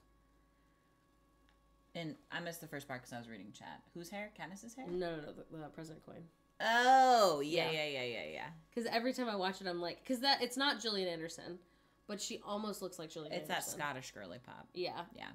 And I missed the first part because I was reading chat. Whose hair? Candace's hair? No, no, no, the, the President Coin. Oh, yeah, Yeah. yeah, yeah, yeah. Because every time I watch it, I'm like, because that it's not Gillian Anderson, but she almost looks like Gillian. It's that Anderson. Scottish girly pop. Yeah, Yeah.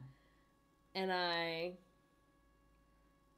And I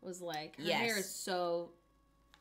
was like, her Yes. hair is so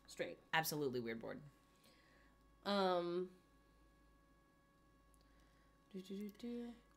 straight. Absolutely weird board. Um,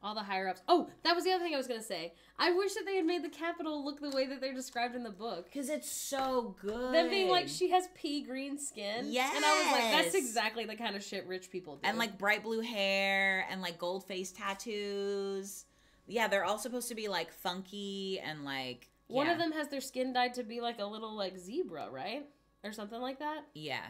all the higher ups. Oh, that was the other thing I was gonna say. I wish that they had made the Capitol look the way that they're described in the book. Because it's so good. Them being like, she has pea green skin. Yes. And I was like, that's exactly the kind of shit rich people do. and like bright blue hair and like gold face tattoos. Yeah, they're all supposed to be like funky and like one yeah. of them has their skin dyed to be like a little like zebra, right? Or something like that. Yeah.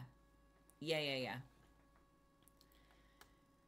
Yeah, yeah, yeah.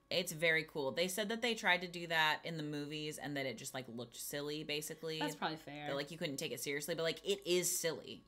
It's very cool. They said that they tried to do that in the movies and that it just like looked silly basically. That's probably fair. That, like you couldn't take it seriously, but like it is silly.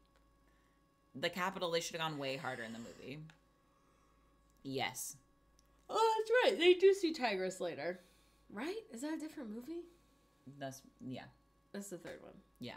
The Capitol they should have gone way harder in the movie. Yes. oh, that's right. They do see Tigris later, right? Is that a different movie? That's yeah. That's the third one. Yeah.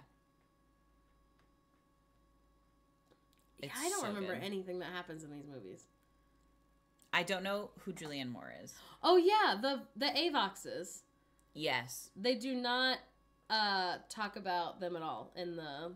Yeah, I don't so remember good. anything that happens in these movies. I don't know who Julianne Moore is. Oh yeah, the the Avoxes. Yes. They do not uh talk about them at all in the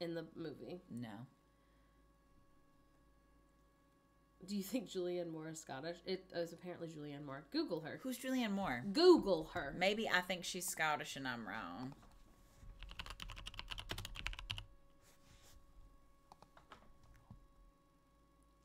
in the movie. No. Do you think Julianne Moore is Scottish? It was apparently Julianne Moore. Google her. Who's Julianne Moore? Google her. Maybe I think she's Scottish and I'm wrong.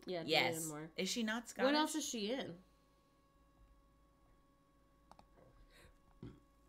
Yeah, Julianne Yes. Moore. Is she not Scottish? What else is she in?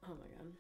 Oh my god.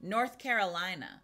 North Carolina.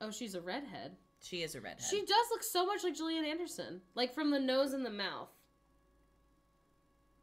Oh, she's a redhead. She is a redhead. She does look so much like Gillian Anderson, like from the nose and the mouth.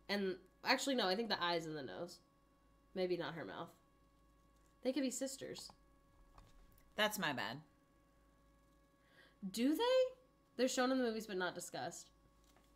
And actually, no, I think the eyes and the nose. Maybe not her mouth. They could be sisters. That's my bad. Do they? They're shown in the movies but not discussed.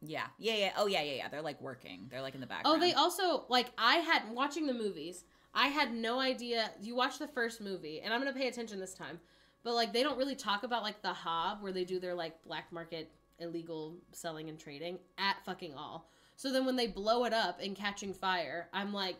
Yeah. Yeah, yeah. Oh, yeah, yeah, yeah. They're like working. They're like in the background. Oh, they also like I had watching the movies. I had no idea. You watch the first movie, and I'm gonna pay attention this time. But like, they don't really talk about like the Hob where they do their like black market illegal selling and trading at fucking all. So then when they blow it up in Catching Fire, I'm like,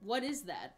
what is that?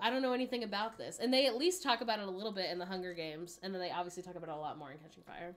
I don't know anything about this. And they at least talk about it a little bit in the Hunger Games, and then they obviously talk about it a lot more in Catching Fire.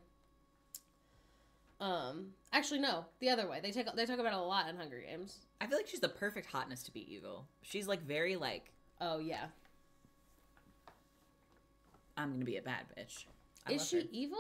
Um, actually, no, the other way. They take they talk about it a lot in Hunger Games. I feel like she's the perfect hotness to be evil. She's like very like, Oh yeah, I'm gonna be a bad bitch. I is she her. evil?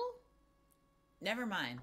Never mind.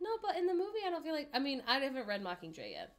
No, but in the movie, I don't feel like. I mean, I haven't read Mockingjay yet,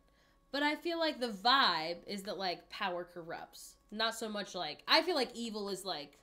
but I feel like the vibe is that like power corrupts. Not so much like I feel like evil is like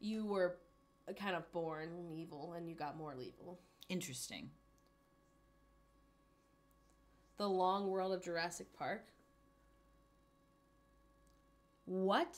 you were kind of born evil and you got more evil. Interesting. The Long World of Jurassic Park. What?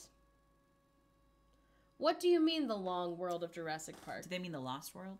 What do you mean the Long World of Jurassic Park? Do they mean the Lost World?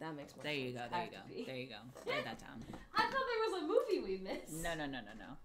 That makes more There you sense. go. There you Had go. to be. There you go. Write that down. I thought there was a movie we missed. No, no, no, no, no.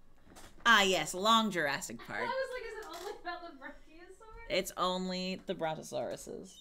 Ah, yes, long Jurassic I Park. was like, is it only about the Brachiosaurus? It's only the Brontosauruses.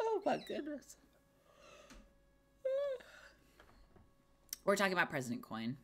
Oh my goodness. We're talking about President Coin.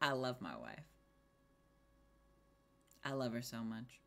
I love my wife. I love her so much.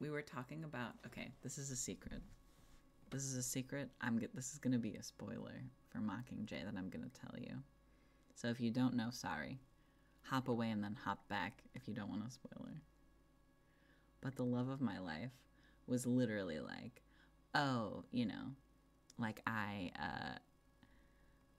We were talking about okay, this is a secret. This is a secret. I'm this is gonna be a spoiler for Mockingjay that I'm gonna tell you. So if you don't know, sorry. Hop away and then hop back if you don't want a spoiler. but the love of my life was literally like, oh, you know, like I, uh,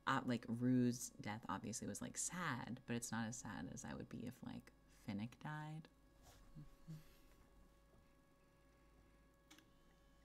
uh, like Rue's death obviously was like sad, but it's not as sad as I would be if like Finnick died. Mm-hmm.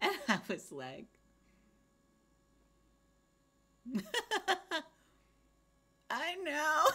And I was like, I know.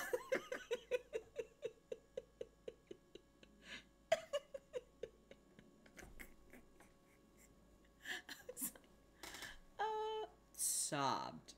sobbed.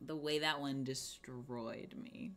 The way that one destroyed me.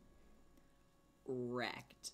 Wrecked.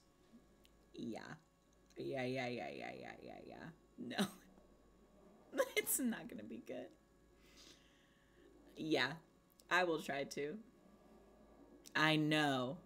Yeah. Yeah, yeah, yeah, yeah, yeah, yeah, yeah. No. it's not gonna be good. Yeah. I will try to. I know.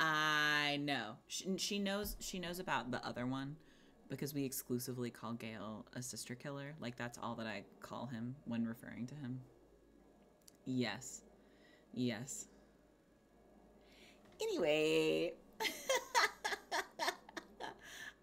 I know. She, she knows she knows about the other one because we exclusively call Gale a sister killer. Like that's all that I call him when referring to him. Yes. Yes. Anyway,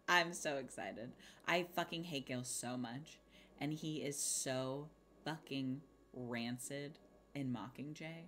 I'm so excited. I fucking hate Gale so much and he is so fucking rancid in Mockingjay.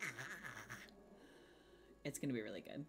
It's gonna be really good.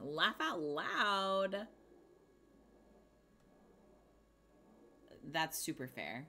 Laugh out loud. That's super fair.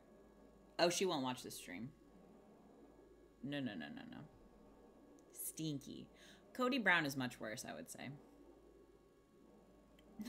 Oh, she won't watch this stream. No, no, no, no, no. Stinky. Kody Brown is much worse, I would say.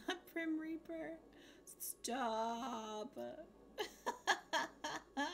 Not Prim Reaper. Stop.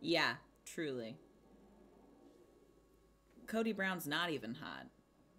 yeah, truly. Kody Brown's not even hot.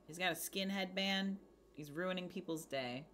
He's got a skin headband. He's ruining people's day.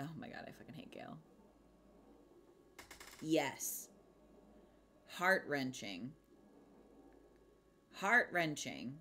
Oh my god, I fucking hate Gale. Yes. Heart wrenching. Heart wrenching.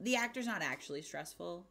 The actor's not actually stressful.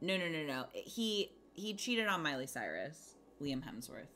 No, no, no, no. He he cheated on Miley Cyrus, Liam Hemsworth.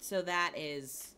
So that is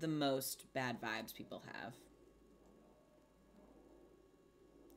the most bad vibes people have.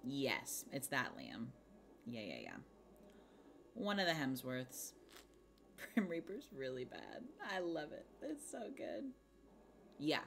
Yes, it's that Liam. Yeah, yeah, yeah. One of the Hemsworths. Prim Reaper's really bad. I love it. It's so good. Yeah.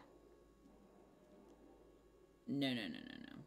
No, no, no, no, no.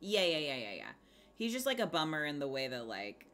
Yeah, yeah, yeah, yeah, yeah. He's just like a bummer in the way that like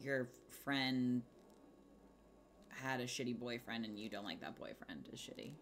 your friend had a shitty boyfriend and you don't like that boyfriend is shitty.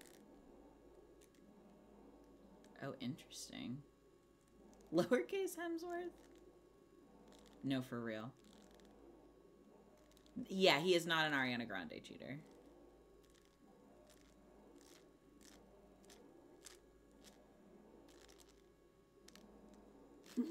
Oh, interesting. Lowercase Hemsworth? No, for real. Yeah, he is not an Ariana Grande cheater.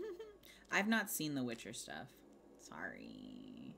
I've not seen the Witcher stuff. Sorry.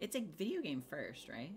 It's a video game first, right?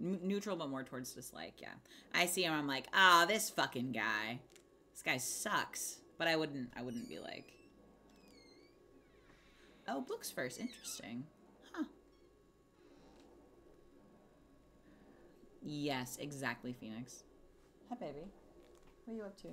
N- neutral, but more towards dislike. Yeah, I see him. I'm like, ah, oh, this fucking guy. This guy sucks. But I wouldn't. I wouldn't be like. Oh, books first. Interesting. Yes, exactly, Phoenix. Hi, baby. What are you up to?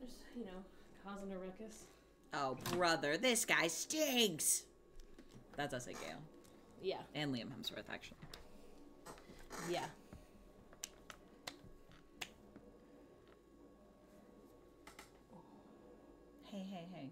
Just, you know, causing a ruckus. Oh, brother, this guy stinks. That's us at Gale. Yeah. And Liam Hemsworth, actually. Yeah. Hey, hey, hey.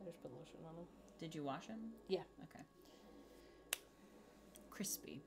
I just put lotion on him. Did you wash him? Yeah. Okay. Crispy.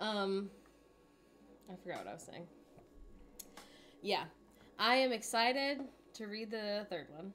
Um, I forgot what I was saying. Yeah, I am excited to read the third one.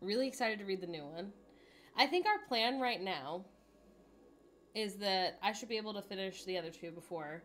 Really excited to read the new one. I think our plan right now is that I should be able to finish the other two before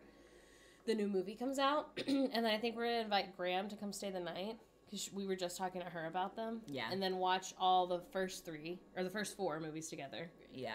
the new movie comes out, and then I think we're gonna invite Graham to come stay the night because we were just talking to her about them. Yeah. and then watch all the first three or the first four movies together, Yeah.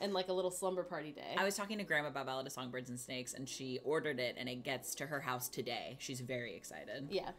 And like a little slumber party day. I was talking to Grandma about Ballad of Songbirds and Snakes, and she ordered it, and it gets to her house today. She's very excited yeah.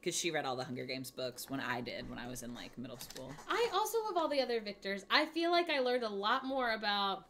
because she read all the Hunger Games books when I did when I was in like middle school. I also love all the other victors. I feel like I learned a lot more about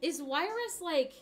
is Wiress like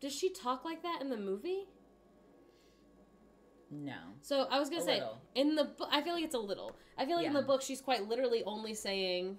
does she talk like that in the movie? No. So I was gonna A say little. in the book, I feel like it's a little. I feel like in the book she's quite literally only saying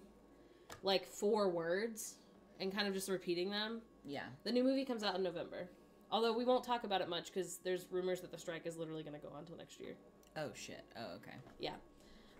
like four words and kind of just repeating them. Yeah. The new movie comes out in November. Although we won't talk about it much because there's rumors that the strike is literally going to go on until next year. Oh shit. Oh okay. Yeah.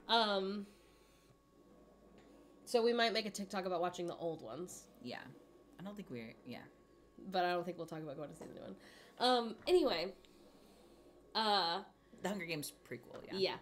Um. So we might make a TikTok about watching the old ones, Yeah. I don't think we're. Yeah. but I don't think we'll talk about going to see the new one. Um. Anyway. Uh. The Hunger Games prequel. Yeah. Yeah.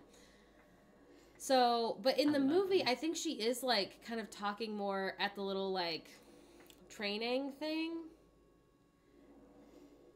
So, but in the movie. I think she is like kind of talking more at the little like training thing.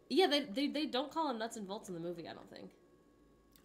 Yeah, they, they they don't call him nuts and bolts in the movie. I don't think.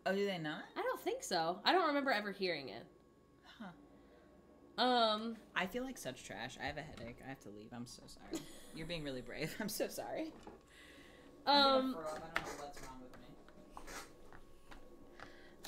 Oh, do they not? I don't think so. I don't remember ever hearing it. Huh. Um. I feel like such trash. I have a headache. I have to leave. I'm so sorry. You're being really brave. I'm so sorry. Um. throw up. I don't know what's wrong with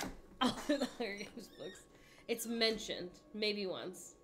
me. Hunger Games books. It's mentioned maybe once.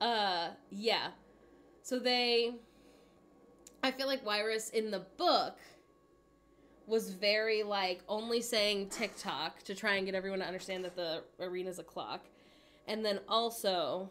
Uh, yeah. So they, I feel like Wiress in the book was very like only saying TikTok to try and get everyone to understand that the arena's a clock, and then also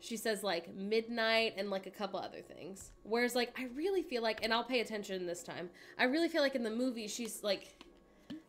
she says like midnight and like a couple other things. Whereas like I really feel like, and I'll pay attention this time. I really feel like in the movie she's like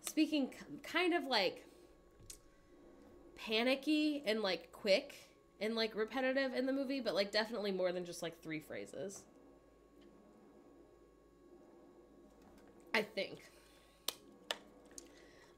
speaking kind of like panicky and like quick and like repetitive in the movie, but like definitely more than just like three phrases. I think.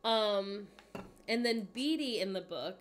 Um, and then Beetee in the book,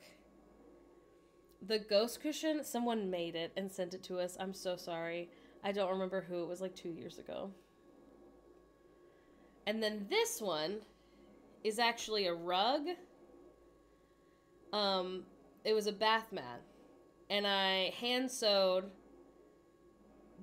the ghost cushion, someone made it and sent it to us. I'm so sorry. I don't remember who. It was like two years ago. And then this one is actually a rug. Um, it was a bath mat, and I hand sewed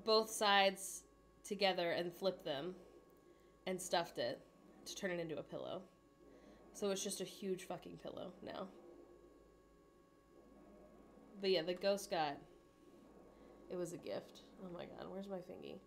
both sides together and flipped them, and stuffed it to turn it into a pillow. So it's just a huge fucking pillow now. But yeah, the ghost got. It was a gift. Oh my god, where's my thingy?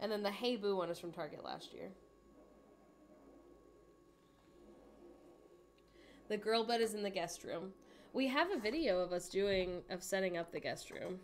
And then the Hey Boo one is from Target last year. The girl bed is in the guest room. We have a video of us doing of setting up the guest room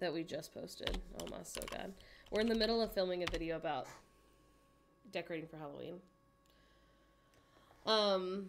that we just posted. Oh my so god. We're in the middle of filming a video about decorating for Halloween. Um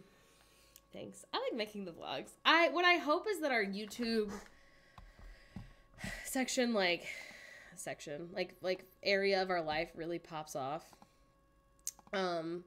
thanks. I like making the vlogs. I what I hope is that our YouTube section like section like like area of our life really pops off. Um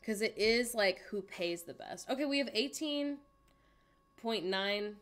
because it is like who pays the best. Okay, we have 18.9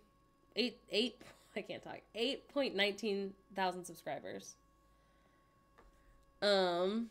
8 8 I can't talk. 8.19 thousand subscribers. Um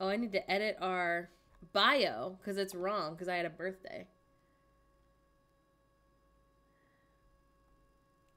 Oh, I need to edit our bio cuz it's wrong cuz I had a birthday.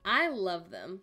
I love them.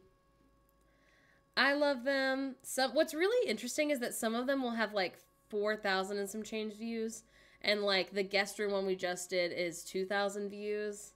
I love them. Some what's really interesting is that some of them will have like 4,000 and some change views and like the guest room one we just did is 2,000 views.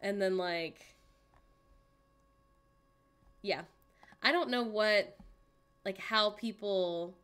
And then like yeah. I don't know what like how people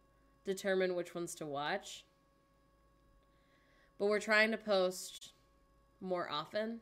determine which ones to watch. But we're trying to post more often.